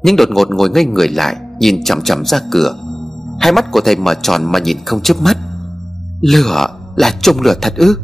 Nhưng đột ngột ngồi ngây người lại, Nhìn chằm chằm ra cửa. Hai mắt của thầy mở tròn mà nhìn không chớp mắt. Lửa là trùng lửa thật ư?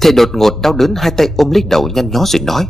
Thầy đột ngột đau đớn hai tay ôm lấy đầu nhăn nhó rồi nói,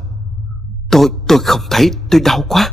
Tôi tôi không thấy, tôi đau quá.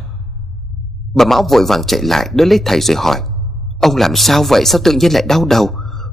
Bà Mão vội vàng chạy lại đỡ lấy thầy rồi hỏi, Ông làm sao vậy? Sao tự nhiên lại đau đầu?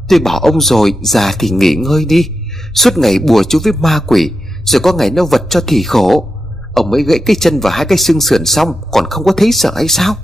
Tôi bảo ông rồi, Già thì nghỉ ngơi đi. Suốt ngày bùa chú với ma quỷ, Rồi có ngày nó vật cho thì khổ. Ông mới gãy cái chân và hai cái xương sườn xong, Còn không có thấy sợ hay sao?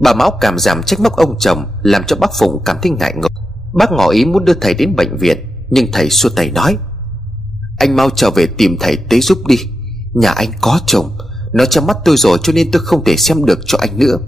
Bà Mão cảm giảm trách móc ông chồng, Làm cho bác phụng cảm thấy ngại ngùng. Bác ngỏ ý muốn đưa thầy đến bệnh viện, Nhưng thầy xua tay nói, Anh mau trở về tìm thầy tế giúp đi. Nhà anh có chồng nó trong mắt tôi rồi cho nên tôi không thể xem được cho anh nữa.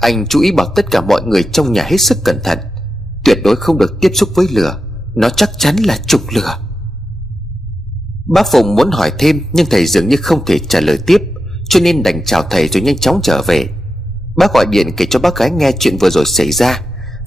Anh chú ý bảo tất cả mọi người trong nhà hết sức cẩn thận. Tuyệt đối không được tiếp xúc với lửa. Nó chắc chắn là trục lửa. Bác Phùng muốn hỏi thêm, Nhưng thầy dường như không thể trả lời tiếp, Cho nên đành chào thầy rồi nhanh chóng trở về. Bác gọi điện kể cho bác gái nghe chuyện vừa rồi xảy ra,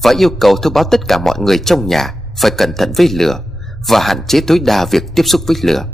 Và yêu cầu thông báo tất cả mọi người trong nhà Phải cẩn thận với lửa Và hạn chế tối đa việc tiếp xúc với lửa.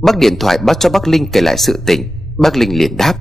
Bác điện thoại báo cho bác Linh kể lại sự tình. Bác Linh liền đáp.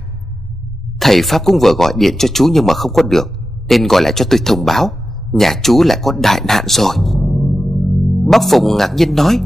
Thầy Pháp cũng vừa gọi điện cho chú nhưng mà không có được. Nên gọi lại cho tôi thông báo. Nhà chú lại có đại nạn rồi. Bác Phùng ngạc nhiên nói.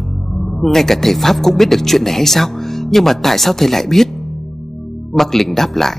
Ngay cả thầy Pháp cũng biết được chuyện này hay sao? Nhưng mà tại sao thầy lại biết? Bác Linh đáp lại.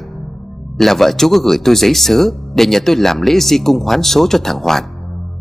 Là vợ chú có gửi tôi giấy sớ Để nhờ tôi làm lễ di cung hoán số cho thằng Hoàn.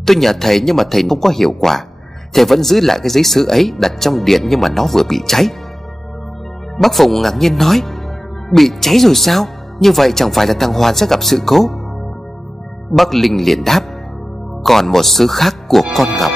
Tôi nhờ thầy nhưng mà thầy không có hiệu quả. Thầy vẫn giữ lại cái giấy sớ ấy Đặt trong điện nhưng mà nó vừa bị cháy. Bác Phùng ngạc nhiên nói. Bị cháy rồi sao? Như vậy chẳng phải là thằng Hoàn sẽ gặp sự cố. Bác Linh liền đáp, Còn một sứ khác của con Ngọc.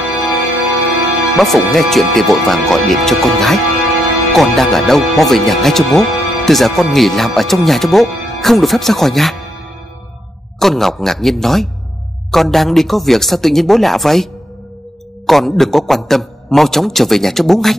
Bác Phụng nghe chuyện thì vội vàng gọi điện cho con gái. Con đang ở đâu? Mau về nhà ngay cho bố. Từ giờ con nghỉ làm ở trong nhà cho bố, Không được phép ra khỏi nhà. Con Ngọc ngạc nhiên nói, Con đang đi có việc sao tự nhiên bố lạ vậy? Con đừng có quan tâm, Mau chóng trở về nhà cho bố ngay.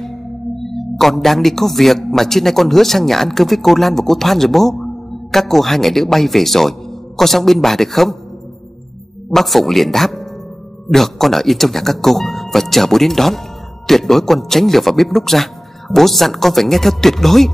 Con đang đi có việc Mà trên nay con hứa sang nhà ăn cơm với cô Lan và cô Thoan rồi bố. Các cô hai ngày nữa bay về rồi. Con sang bên bà được không? Bác Phụng liền đáp. Được, con ở yên trong nhà các cô Và chờ bố đến đón. Tuyệt đối con tránh lửa vào bếp núc ra. Bố dặn con phải nghe theo tuyệt đối.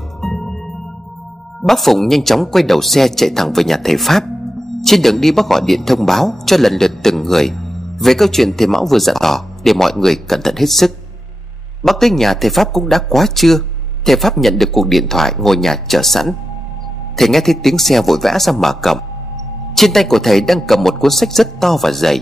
Bác Phụng nhanh chóng quay đầu xe chạy thẳng về nhà thầy Pháp. Trên đường đi, bác gọi điện thông báo cho lần lượt từng người Về câu chuyện thầy Mão vừa dặn tỏ Để mọi người cẩn thận hết sức. Bác tới nhà thầy Pháp cũng đã quá trưa. Thầy Pháp nhận được cuộc điện thoại ngồi nhà chờ sẵn. Thầy nghe thấy tiếng xe vội vã ra mở cổng. Trên tay của thầy đang cầm một cuốn sách rất to và dày.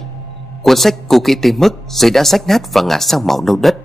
Cuốn sách cũ kỹ tới mức Giấy đã rách nát và ngả sang màu nâu đất.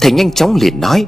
Thầy nhanh chóng liền nói,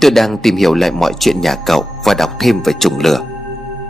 Tôi đang tìm hiểu lại mọi chuyện nhà cậu Và đọc thêm về trùng lửa.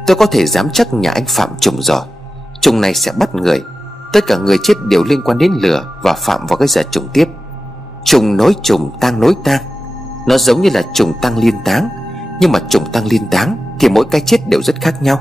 Tôi có thể dám chắc nhà anh phạm trùng rồi Trùng này sẽ bắt người. Tất cả người chết đều liên quan đến lửa Và phạm vào cái giờ trùng tiếp. Trùng nối trùng, tang nối tang. Nó giống như là trùng tăng liên táng. Nhưng mà trùng tăng liên táng Thì mỗi cái chết đều rất khác nhau.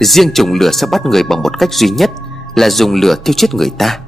Riêng trùng lửa sẽ bắt người bằng một cách duy nhất Là dùng lửa thiêu chết người ta.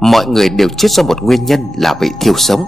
Mọi người đều chết do một nguyên nhân là bị thiêu sống.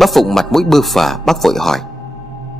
Bác Phụng mặt mũi bơ phờ, Bác vội hỏi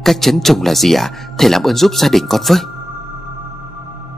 Cách chấn trùng là gì ạ? À? Thầy làm ơn giúp gia đình con với.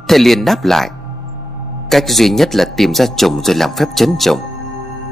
Thầy liền đáp lại, Cách duy nhất là tìm ra trùng rồi làm phép chấn trùng.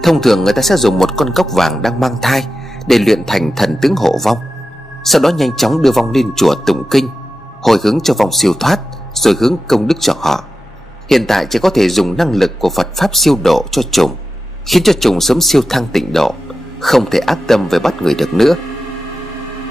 Thông thường người ta sẽ dùng một con cốc vàng đang mang thai Để luyện thành thần tướng hộ vong. Sau đó nhanh chóng đưa vong lên chùa tụng kinh, Hồi hướng cho vong siêu thoát, Rồi hướng công đức cho họ. Hiện tại chỉ có thể dùng năng lực của Phật Pháp siêu độ cho trùng Khiến cho trùng sớm siêu thăng tịnh độ, Không thể ác tâm về bắt người được nữa.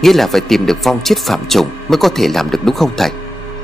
Nghĩa là phải tìm được vong chết phạm trùng Mới có thể làm được đúng không thầy?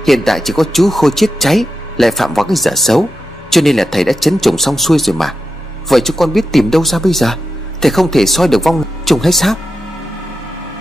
Hiện tại chỉ có chú khôi chết cháy, Lại phạm vào cái giả xấu, Cho nên là thầy đã chấn trùng xong xuôi rồi mà. Vậy chúng con biết tìm đâu ra bây giờ? Thầy không thể soi được vong trùng hay sao?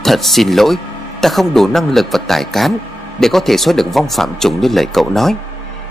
Thật xin lỗi Ta không đủ năng lực và tài cán Để có thể soi được vong phạm trùng như lời cậu nói.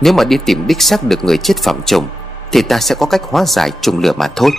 Nếu mà đi tìm đích xác được người chết phạm trùng Thì ta sẽ có cách hóa giải trùng lửa mà thôi.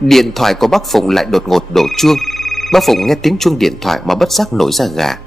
Điện thoại của bác Phụng lại đột ngột đổ chuông. Bác Phụng nghe tiếng chuông điện thoại mà bất giác nổi ra gà.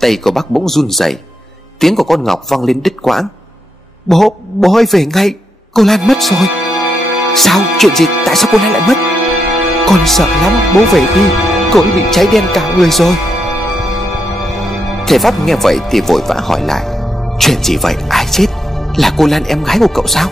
Tay của bác bỗng run rẩy. Tiếng của con Ngọc vang lên đứt quãng. Bố, bố ơi về ngay. Cô Lan mất rồi. Sao, chuyện gì, tại sao cô Lan lại mất? Con sợ lắm, bố về đi. Cô ấy bị cháy đen cả người rồi. Thầy Pháp nghe vậy thì vội vã hỏi lại Chuyện gì vậy, ai chết? Là cô Lan em gái của cậu sao?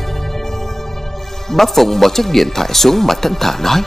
Bác Phụng bỏ chiếc điện thoại xuống mà thẫn thở nói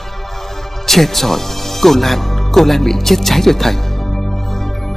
Chết rồi Cô Lan Cô Lan bị chết cháy rồi thầy.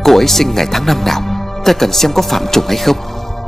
Cô ấy sinh ngày tháng năm nào Ta cần xem có phạm trùng hay không.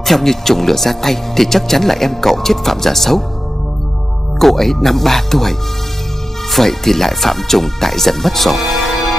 Theo như trùng lửa ra tay Thì chắc chắn là em cậu chết phạm giả xấu Cô ấy năm ba tuổi. Vậy thì lại phạm trùng tại dần mất rồi.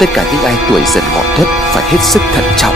Tất cả những ai tuổi dần ngọ thất Phải hết sức thận trọng.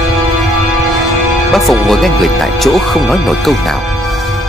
Bác Phụng ngồi ngay người tại chỗ Không nói nổi câu nào.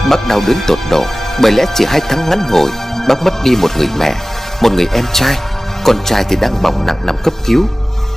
Bác đau đớn tột độ, Bởi lẽ chỉ hai tháng ngắn ngồi Bác mất đi một người mẹ, Một người em trai. Con trai thì đang bỏng nặng nằm cấp cứu.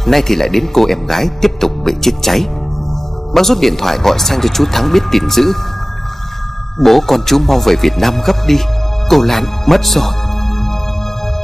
Nay thì lại đến cô em gái tiếp tục bị chết cháy. Bác rút điện thoại gọi sang cho chú Thắng biết tin dữ. Bố con chú mau về Việt Nam gấp đi. Cô Lan mất rồi.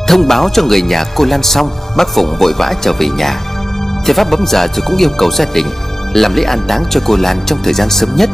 Thông báo cho người nhà cô Lan xong, Bác Phụng vội vã trở về nhà. Thầy Pháp bấm giờ rồi cũng yêu cầu gia đình Làm lễ an táng cho cô Lan trong thời gian sớm nhất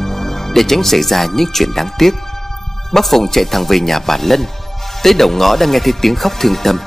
Để tránh xảy ra những chuyện đáng tiếc. Bác Phụng chạy thẳng về nhà bà Lân. Tới đầu ngõ đang nghe thấy tiếng khóc thương tâm.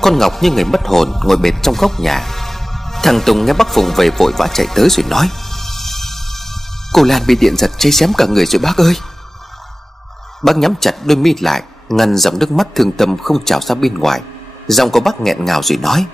Con Ngọc như người mất hồn ngồi bệt trong góc nhà. Thằng Tùng nghe bác Phụng về vội vã chạy tới rồi nói, Cô Lan bị điện giật cháy xém cả người rồi bác ơi. Bác nhắm chặt đôi mi lại Ngăn dòng nước mắt thương tâm không trào ra bên ngoài. Giọng của bác nghẹn ngào rồi nói,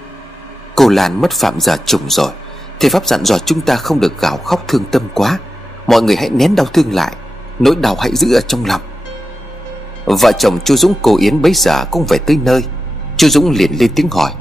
Cô Lan mất phạm giờ trùng rồi. Thầy Pháp dặn dò chúng ta không được gào khóc thương tâm quá. Mọi người hãy nén đau thương lại. Nỗi đau hãy giữ ở trong lòng. Vợ chồng chú Dũng, cô Yến bấy giờ cũng về tới nơi. Chú Dũng liền lên tiếng hỏi,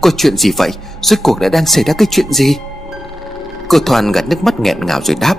Có chuyện gì vậy? Rốt cuộc đã đang xảy ra cái chuyện gì? Cô Thoàn gạt nước mắt nghẹn ngào rồi đáp,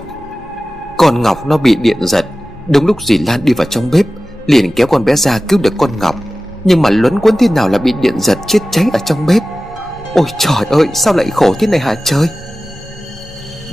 Con Ngọc nó bị điện giật. Đúng lúc dì Lan đi vào trong bếp Liền kéo con bé ra cứu được con Ngọc. Nhưng mà luấn quấn thế nào là bị điện giật chết cháy ở trong bếp? Ôi trời ơi, sao lại khổ thế này hả trời?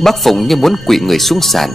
Bác Phụng như muốn quỵ người xuống sàn.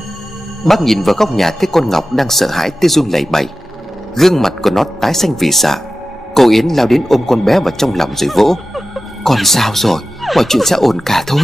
Bác nhìn vào góc nhà thấy con Ngọc đang sợ hãi tê run lẩy bẩy. Gương mặt của nó tái xanh vì sợ. Cô Yến lao đến ôm con bé vào trong lòng rồi vỗ. Con sao rồi? Mọi chuyện sẽ ổn cả thôi.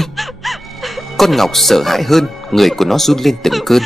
Con Ngọc sợ hãi hơn, Người của nó run lên từng cơn.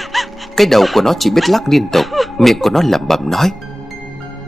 Cái đầu của nó chỉ biết lắc liên tục, Miệng của nó lẩm bẩm nói,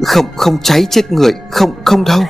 Không không cháy chết người, Không không đâu.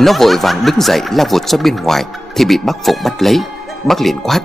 Nó vội vàng đứng dậy lao vụt ra bên ngoài, Thì bị bác Phụng bắt lấy. Bác liền quát,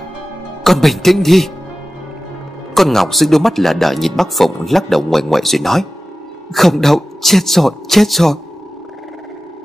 Con bình tĩnh đi. Con Ngọc giữ đôi mắt là đờ nhìn bác Phụng, Lắc đầu ngoài ngoại rồi nói, Không đâu, chết rồi chết rồi.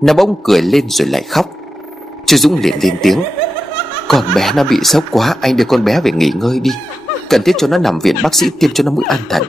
Nó bỗng cười lên rồi lại khóc. Chú Dũng liền lên tiếng con bé nó bị sốc quá, Anh đưa con bé về nghỉ ngơi đi. Cần thiết cho nó nằm viện, bác sĩ tiêm cho nó mũi an thần.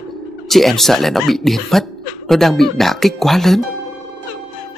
Chứ em sợ là nó bị điên mất. Nó đang bị đả kích quá lớn.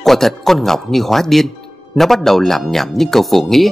Quả thật, con Ngọc như hóa điên. Nó bắt đầu làm nhảm những câu vô nghĩa.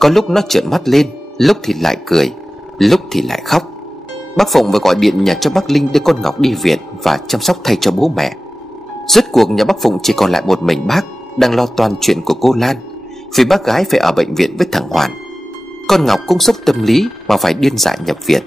Có lúc nó trợn mắt lên, Lúc thì lại cười, Lúc thì lại khóc. Bác Phụng vừa gọi điện nhà cho bác Linh đưa con Ngọc đi viện Và chăm sóc thay cho bố mẹ. Rốt cuộc nhà bác Phụng chỉ còn lại một mình bác Đang lo toàn chuyện của cô Lan, Vì bác gái phải ở bệnh viện với thằng Hoàn. Con Ngọc cũng sốc tâm lý Mà phải điên dại nhập viện.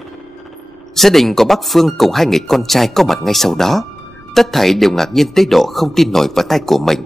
Gia đình của bác Phương cùng hai người con trai có mặt ngay sau đó. Tất thảy đều ngạc nhiên tới độ không tin nổi vào tay của mình,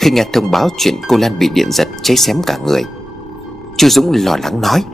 Khi nghe thông báo chuyện cô Lan bị điện giật cháy xém cả người. Chú Dũng lo lắng nói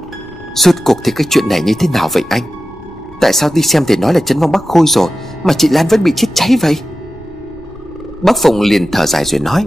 suốt cuộc thì cái chuyện này như thế nào vậy anh? Tại sao đi xem thì nói là chấn vong bác Khôi rồi, Mà chị Lan vẫn bị chết cháy vậy? Bác Phụng liền thở dài rồi nói,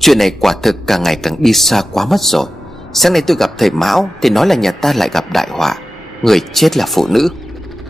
Chuyện này quả thực càng ngày càng đi xa quá mất rồi. Sáng nay tôi gặp thầy Mão, Thì nói là nhà ta lại gặp đại họa. Người chết là phụ nữ.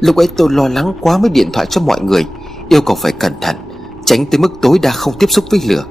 Lúc ấy tôi lo lắng quá mới điện thoại cho mọi người, Yêu cầu phải cẩn thận, Tránh tới mức tối đa không tiếp xúc với lửa.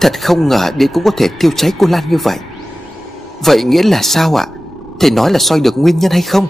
Thật không ngờ điện cũng có thể thiêu cháy cô Lan như vậy. Vậy nghĩa là sao ạ? Thầy nói là soi được nguyên nhân hay không?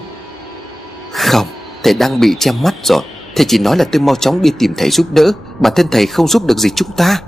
Không, Thầy đang bị che mắt rồi. Thầy chỉ nói là tôi mau chóng đi tìm thầy giúp đỡ. Bản thân thầy không giúp được gì chúng ta.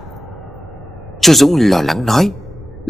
Chú Dũng lo lắng nói.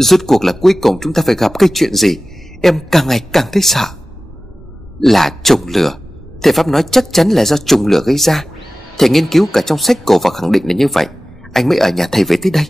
Rốt cuộc là cuối cùng chúng ta phải gặp cái chuyện gì? Em càng ngày càng thấy sợ. Là trùng lửa. Thầy Pháp nói chắc chắn là do trùng lửa gây ra. Thầy nghiên cứu cả trong sách cổ và khẳng định là như vậy. Anh mới ở nhà thầy về tới đây.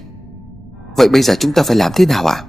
Vậy bây giờ chúng ta phải làm thế nào ạ? À?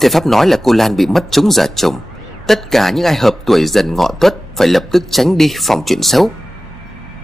Thầy Pháp nói là cô Lan bị mất trúng giờ trùng. Tất cả những ai hợp tuổi dần ngọ tuất Phải lập tức tránh đi phòng chuyện xấu.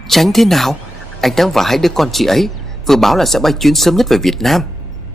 Tránh thế nào? Anh Thắng và hai đứa con chị ấy Vừa báo là sẽ bay chuyến sớm nhất về Việt Nam.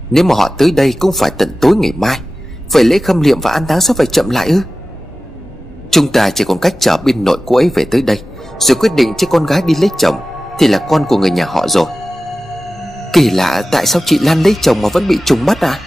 Nếu mà họ tới đây cũng phải tận tối ngày mai. Vậy lễ khâm liệm và an táng sẽ phải chậm lại ư? Chúng ta chỉ còn cách chờ bên nội cô ấy về tới đây, Rồi quyết định cho con gái đi lấy chồng, Thì là con của người nhà họ rồi. Kỳ lạ, tại sao chị Lan lấy chồng mà vẫn bị trùng mắt à?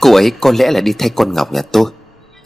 Cô ấy có lẽ là đi thay con Ngọc nhà tôi.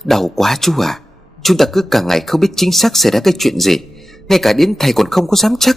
Đau quá chú à. Chúng ta cứ cả ngày không biết chính xác xảy ra cái chuyện gì, Ngay cả đến thầy còn không có dám chắc.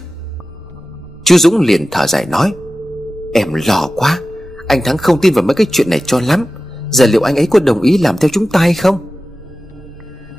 Chú Dũng liền thở dài nói, Em lo quá. Anh Thắng không tin vào mấy cái chuyện này cho lắm. Giờ liệu anh ấy có đồng ý làm theo chúng ta hay không?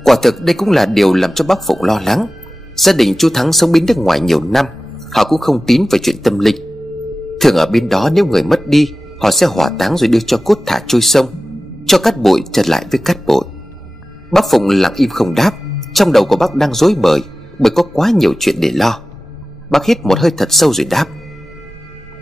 Quả thực đây cũng là điều làm cho bác Phụng lo lắng. Gia đình chú Thắng sống bên nước ngoài nhiều năm, Họ cũng không tín về chuyện tâm linh. Thường ở bên đó nếu người mất đi, Họ sẽ hỏa táng rồi đưa cho cốt thả trôi sông, Cho cát bụi trở lại với cát bụi. Bác Phụng lặng im không đáp, Trong đầu của bác đang rối bời Bởi có quá nhiều chuyện để lo. Bác hít một hơi thật sâu rồi đáp.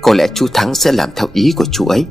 Có lẽ chú Thắng sẽ làm theo ý của chú ấy.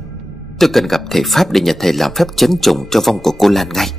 Tôi cần gặp thầy Pháp để nhờ thầy làm phép chấn trùng cho vong của cô Lan ngay.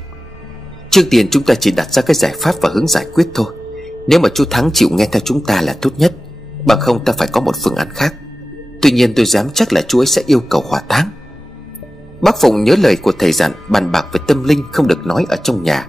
Trước tiên chúng ta chỉ đặt ra cái giải pháp và hướng giải quyết thôi. Nếu mà chú Thắng chịu nghe theo chúng ta là tốt nhất. Bằng không ta phải có một phương án khác. Tuy nhiên tôi dám chắc là chú ấy sẽ yêu cầu hỏa táng. Bác Phụng nhớ lời của thầy dặn, Bàn bạc về tâm linh không được nói ở trong nhà.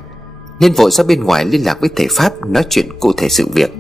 Nên vội ra bên ngoài liên lạc với thầy Pháp, Nói chuyện cụ thể sự việc.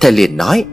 Thầy liền nói,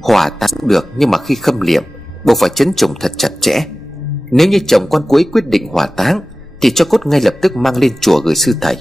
Hỏa táng được nhưng mà khi khâm liệm Buộc phải chấn trùng thật chặt chẽ. Nếu như chồng con cuối quyết định hỏa táng, Thì cho cốt ngay lập tức mang lên chùa gửi sư thầy.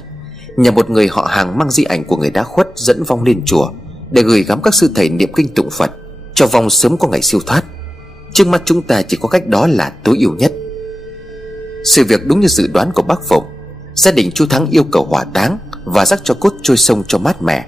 Nhờ một người họ hàng mang di ảnh của người đã khuất Dẫn vong lên chùa Để gửi gắm các sư thầy niệm kinh tụng Phật Cho vong sớm có ngày siêu thoát. Trước mắt chúng ta chỉ có cách đó là tối ưu nhất. Sự việc đúng như dự đoán của bác Phụng. Gia đình chú Thắng yêu cầu hỏa táng Và rắc cho cốt trôi sông cho mát mẻ.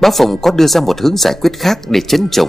Bác Phụng có đưa ra một hướng giải quyết khác để chấn trùng,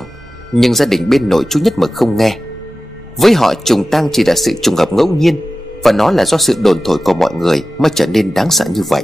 Nhưng gia đình bên nội chú nhất mực không nghe. Với họ, trùng tang chỉ là sự trùng hợp ngẫu nhiên, Và nó là do sự đồn thổi của mọi người Mới trở nên đáng sợ như vậy.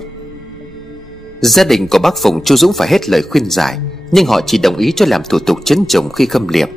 Gia đình của bác phùng chu Dũng phải hết lời khuyên giải, Nhưng họ chỉ đồng ý cho làm thủ tục chấn trùng khi khâm liệm.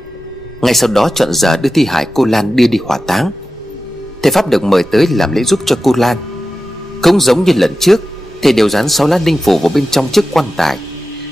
Ngay sau đó chọn giờ đưa thi hải cô Lan đưa đi hỏa táng. Thầy Pháp được mời tới làm lễ giúp cho cô Lan. Cũng giống như lần trước, Thầy đều dán sáu lá linh phủ vào bên trong chiếc quan tài.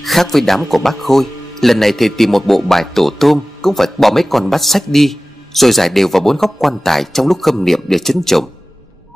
Khác với đám của bác Khôi, Lần này thầy tìm một bộ bài tổ tôm, Cũng phải bỏ mấy con bát sách đi. Rồi giải đều vào bốn góc quan tài Trong lúc khâm niệm để chấn trùng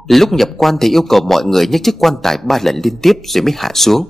Lúc nhập quan thì yêu cầu mọi người nhấc chiếc quan tài ba lần liên tiếp rồi mới hạ xuống.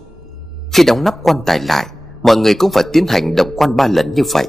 Khi đóng nắp quan tài lại, Mọi người cũng phải tiến hành động quan ba lần như vậy.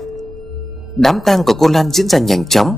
Đám tang của cô Lan diễn ra nhanh chóng.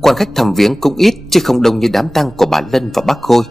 Quan khách thăm viếng cũng ít, Chứ không đông như đám tang của bà Lân và bác Khôi.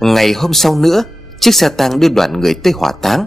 Ngày hôm sau nữa, Chiếc xe tang đưa đoàn người tới hỏa táng.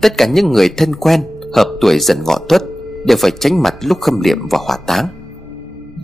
Tất cả những người thân quen, Hợp tuổi dần ngọ tuất, Đều phải tránh mặt lúc khâm liệm và hỏa táng.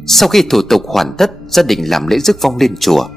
Sau khi thủ tục hoàn tất, Gia đình làm lễ rước vong lên chùa.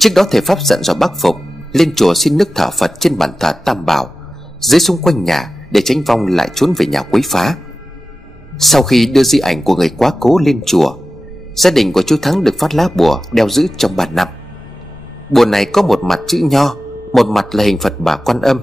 Trước đó thầy Pháp dặn dò bác Phục, Lên chùa xin nước thở Phật trên bàn thờ Tam Bảo, Dưới xung quanh nhà, Để tránh vong lại trốn về nhà quấy phá. Sau khi đưa di ảnh của người quá cố lên chùa, Gia đình của chú Thắng được phát lá bùa Đeo giữ trong bàn năm. Bùa này có một mặt chữ nho, Một mặt là hình Phật bà quan âm.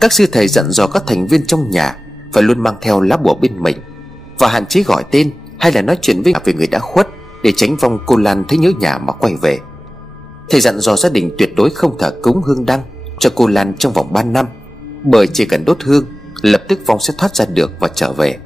Các sư thầy dặn dò các thành viên trong nhà Phải luôn mang theo lá bùa bên mình Và hạn chế gọi tên hay là nói chuyện với về người đã khuất Để tránh vong cô Lan thấy nhớ nhà mà quay về. Thầy dặn dò gia đình tuyệt đối không thờ cúng hương đăng Cho cô Lan trong vòng 3 năm, Bởi chỉ cần đốt hương, Lập tức vong sẽ thoát ra được và trở về.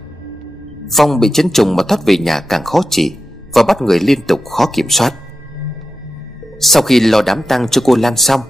Phong bị chấn trùng mà thoát về nhà càng khó chỉ Và bắt người liên tục khó kiểm soát. Sau khi lo đám tang cho cô Lan xong,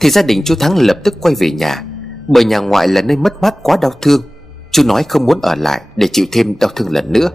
Thì gia đình chú Thắng lập tức quay về nhà, Bởi nhà ngoại là nơi mất mát quá đau thương. Chú nói không muốn ở lại Để chịu thêm đau thương lần nữa.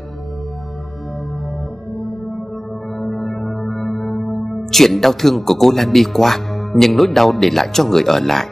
Chuyện đau thương của cô Lan đi qua, Nhưng nỗi đau để lại cho người ở lại.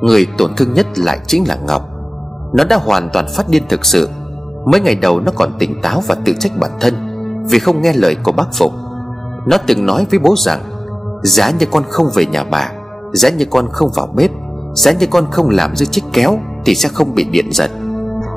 Người tổn thương nhất lại chính là Ngọc. Nó đã hoàn toàn phát điên thực sự. Mấy ngày đầu nó còn tỉnh táo và tự trách bản thân Vì không nghe lời của bác Phục Nó từng nói với bố rằng, Giá như con không về nhà bà, Giá như con không vào bếp, Giá như con không làm dưới chiếc kéo Thì sẽ không bị điện giật.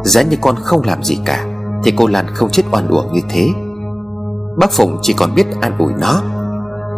Giá như con không làm gì cả Thì cô Lan không chết oan uổng như thế. Bác Phụng chỉ còn biết an ủi nó.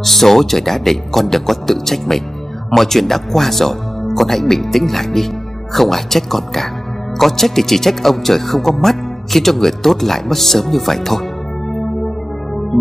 Số trời đã định, con đừng có tự trách mình. Mọi chuyện đã qua rồi, Con hãy bình tĩnh lại đi. Không ai trách con cả. Có trách thì chỉ trách ông trời không có mắt, Khiến cho người tốt lại mất sớm như vậy thôi.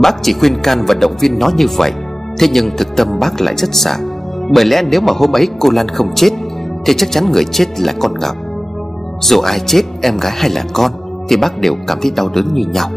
Bác chỉ khuyên can và động viên nó như vậy. Thế nhưng thực tâm bác lại rất xa. Bởi lẽ nếu mà hôm ấy cô Lan không chết, Thì chắc chắn người chết là con Ngọc. Dù ai chết, em gái hay là con, Thì bác đều cảm thấy đau đớn như nhau.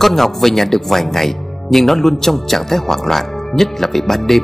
Con Ngọc về nhà được vài ngày nhưng nó luôn trong trạng thái hoảng loạn, Nhất là về ban đêm.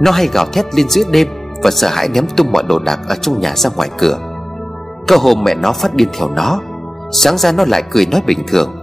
Nó hay gào thét lên giữa đêm Và sợ hãi ném tung mọi đồ đạc ở trong nhà ra ngoài cửa. Cơ hồ mẹ nó phát điên theo nó, Sáng ra nó lại cười nói bình thường,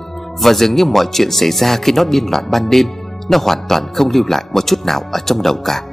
Và dường như mọi chuyện xảy ra khi nó điên loạn ban đêm, Nó hoàn toàn không lưu lại một chút nào ở trong đầu cả.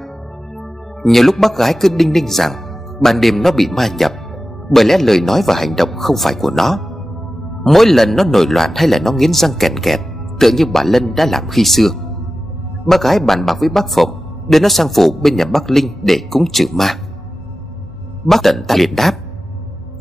Nhiều lúc bác gái cứ đinh ninh rằng Ban đêm nó bị ma nhập, Bởi lẽ lời nói và hành động không phải của nó. Mỗi lần nó nổi loạn hay là nó nghiến răng kèn kẹt Tựa như bà Lân đã làm khi xưa. Bác gái bàn bạc với bác Phụng, Đưa nó sang phủ bên nhà bác Linh để cúng trừ ma. Bác tận ta liền đáp,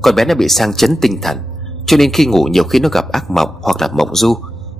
Con bé nó bị sang chấn tinh thần, Cho nên khi ngủ nhiều khi nó gặp ác mộng hoặc là mộng du,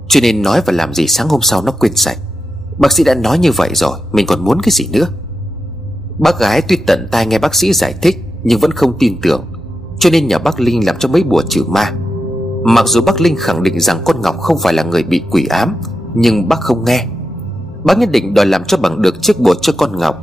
Cho nên nói và làm gì sáng hôm sau nó quên sạch. Bác sĩ đã nói như vậy rồi, Mình còn muốn cái gì nữa? Bác gái tuy tận tai nghe bác sĩ giải thích Nhưng vẫn không tin tưởng, Cho nên nhờ bác Linh làm cho mấy bùa trừ ma. Mặc dù bác Linh khẳng định rằng con Ngọc không phải là người bị quỷ ám, Nhưng bác không nghe. Bác nhất định đòi làm cho bằng được chiếc bùa cho con Ngọc.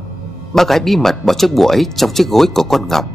Bác gái bí mật bỏ chiếc bùa ấy trong chiếc gối của con Ngọc.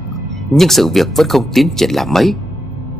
Nhưng sự việc vẫn không tiến triển là mấy.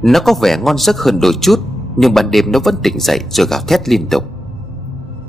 Nó có vẻ ngon giấc hơn đôi chút, Nhưng ban đêm nó vẫn tỉnh dậy rồi gào thét liên tục.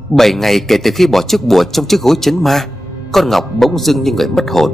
Bảy ngày kể từ khi bỏ chiếc bùa trong chiếc gối chấn ma, Con Ngọc bỗng dưng như người mất hồn.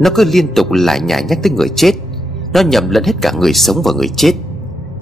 Nó cứ liên tục lại nhảy nhắc tới người chết. Nó nhầm lẫn hết cả người sống và người chết.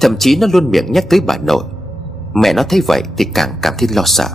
Thậm chí nó luôn miệng nhắc tới bà nội. Mẹ nó thấy vậy thì càng cảm thấy lo sợ.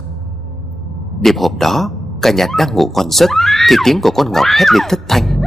Đêm hôm đó, Cả nhà đang ngủ ngon giấc Thì tiếng của con Ngọc hét lên thất thanh.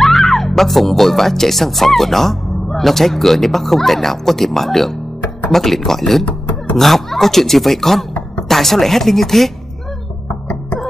Bác Phùng vội vã chạy sang phòng của nó. Nó trái cửa nên bác không thể nào có thể mở được. Bác liền gọi lớn, Ngọc, có chuyện gì vậy con? Tại sao lại hét lên như thế?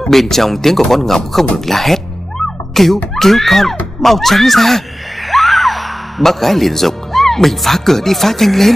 Bên trong tiếng của con Ngọc không ngừng la hét, Cứu cứu con, Mau tránh ra. Bác gái liền dục Mình phá cửa đi, phá nhanh lên.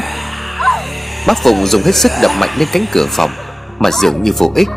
Bác Phụng dùng hết sức đập mạnh lên cánh cửa phòng, Mà dường như vô ích,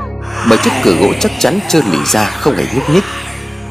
Bởi chiếc cửa gỗ chắc chắn trơn lì ra, không hề nhúc nhích.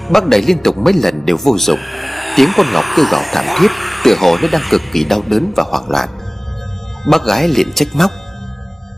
Bác đẩy liên tục mấy lần đều vô dụng, Tiếng con Ngọc kêu gào thảm thiết, Tựa hồ nó đang cực kỳ đau đớn và hoảng loạn. Bác gái liền trách móc,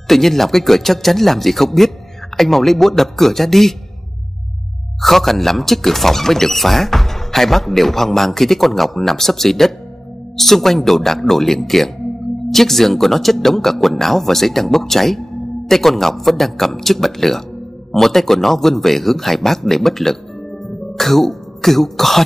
Tự nhiên làm cái cửa chắc chắn làm gì không biết, Anh mau lấy búa đập cửa ra đi. Khó khăn lắm chiếc cửa phòng mới được phá, Hai bác đều hoang mang khi thấy con Ngọc nằm sấp dưới đất. Xung quanh đồ đạc đổ liền kiềng Chiếc giường của nó chất đống cả quần áo và giấy đang bốc cháy. Tay con Ngọc vẫn đang cầm chiếc bật lửa. Một tay của nó vươn về hướng hai bác để bất lực. Cứu, cứu con.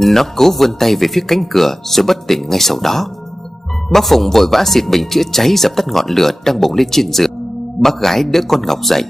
Nó cố vươn tay về phía cánh cửa Rồi bất tỉnh ngay sau đó. Bác Phùng vội vã xịt bình chữa cháy Dập tắt ngọn lửa đang bùng lên trên giường. Bác gái đỡ con Ngọc dậy.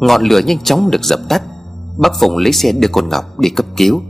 Ngọn lửa nhanh chóng được dập tắt. Bác Phùng lấy xe đưa con Ngọc đi cấp cứu.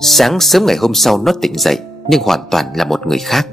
Sáng sớm ngày hôm sau nó tỉnh dậy nhưng hoàn toàn là một người khác.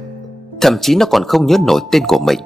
Thậm chí nó còn không nhớ nổi tên của mình.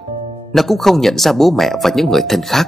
Nó cũng không nhận ra bố mẹ và những người thân khác.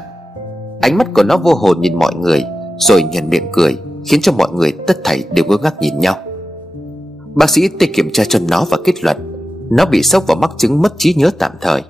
Ánh mắt của nó vô hồn nhìn mọi người, Rồi nhận miệng cười, Khiến cho mọi người tất thảy đều ngơ ngác nhìn nhau. Bác sĩ tê kiểm tra cho nó và kết luận, Nó bị sốc và mắc chứng mất trí nhớ tạm thời.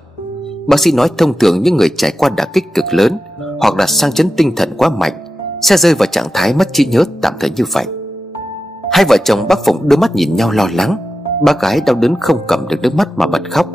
Bác sĩ nói thông thường những người trải qua đả kích cực lớn Hoặc là sang chấn tinh thần quá mạnh Sẽ rơi vào trạng thái mất trí nhớ tạm thời như vậy. Hai vợ chồng bác Phụng đưa mắt nhìn nhau lo lắng Bác gái đau đớn không cầm được nước mắt mà bật khóc.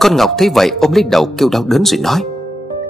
Con Ngọc thấy vậy ôm lấy đầu kêu đau đớn rồi nói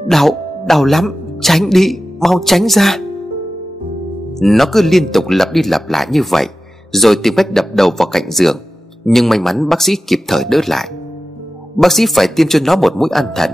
Đau, đau lắm Tránh đi, mau tránh ra. Nó cứ liên tục lặp đi lặp lại như vậy Rồi tìm cách đập đầu vào cạnh giường. Nhưng may mắn bác sĩ kịp thời đỡ lại. Bác sĩ phải tiêm cho nó một mũi an thần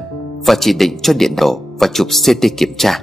Và chỉ định cho điện đổ Và chụp CT kiểm tra.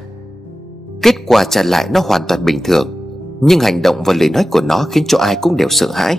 Kết quả trả lại nó hoàn toàn bình thường Nhưng hành động và lời nói của nó Khiến cho ai cũng đều sợ hãi.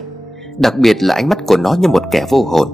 Đặc biệt là ánh mắt của nó như một kẻ vô hồn.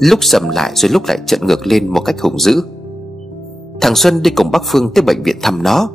Lúc sầm lại rồi lúc lại trợn ngược lên một cách hùng dữ. Thằng Xuân đi cùng bác Phương tới bệnh viện thăm nó.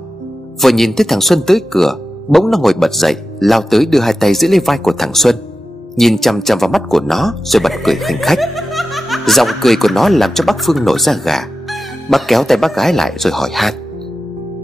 Vừa nhìn thấy thằng Xuân tới cửa, Bỗng nó ngồi bật dậy, Lao tới đưa hai tay giữ lấy vai của thằng Xuân, Nhìn chăm chăm vào mắt của nó Rồi bật cười khinh khách. Giọng cười của nó làm cho bác Phương nổi ra gà. Bác kéo tay bác gái lại rồi hỏi han.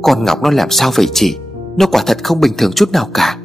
Con Ngọc nó làm sao vậy chị? Nó quả thật không bình thường chút nào cả.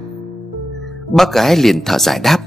Bác gái liền thở dài đáp.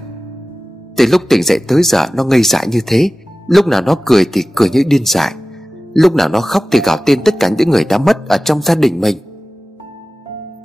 Từ lúc tỉnh dậy tới giờ nó ngây dại như thế, Lúc nào nó cười thì cười như điên dại, Lúc nào nó khóc thì gào tên tất cả những người đã mất Ở trong gia đình mình.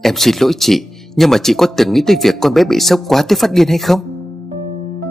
Em xin lỗi chị, Nhưng mà chị có từng nghĩ tới việc con bé bị sốc quá tới phát điên hay không?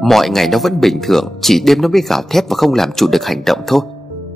Mọi ngày nó vẫn bình thường, Chỉ đêm nó mới gào thét và không làm chủ được hành động thôi.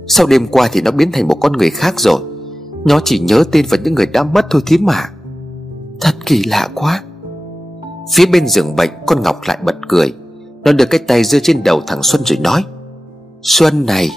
Sau đêm qua thì nó biến thành một con người khác rồi. Nó chỉ nhớ tên và những người đã mất thôi thím mà. Thật kỳ lạ quá. Phía bên giường bệnh, Con Ngọc lại bật cười. Nó đưa cái tay giơ trên đầu thằng Xuân rồi nói, Xuân này,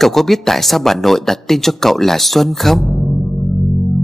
Cậu có biết tại sao bà nội đặt tên cho cậu là Xuân không?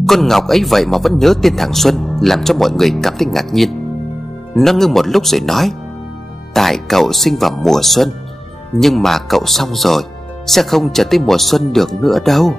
Con Ngọc ấy vậy mà vẫn nhớ tên thằng Xuân, Làm cho mọi người cảm thấy ngạc nhiên. Nó ngưng một lúc rồi nói, Tại cậu sinh vào mùa xuân, Nhưng mà cậu xong rồi, Sẽ không trở tới mùa xuân được nữa đâu.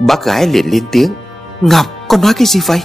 Bác gái liền lên tiếng, Ngọc, con nói cái gì vậy?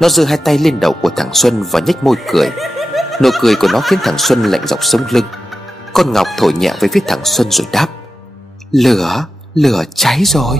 Nó giơ hai tay lên đầu của thằng Xuân Và nhếch môi cười. Nụ cười của nó khiến thằng Xuân lạnh dọc sống lưng. Con Ngọc thổi nhẹ với phía thằng Xuân rồi đáp. Lửa, lửa cháy rồi.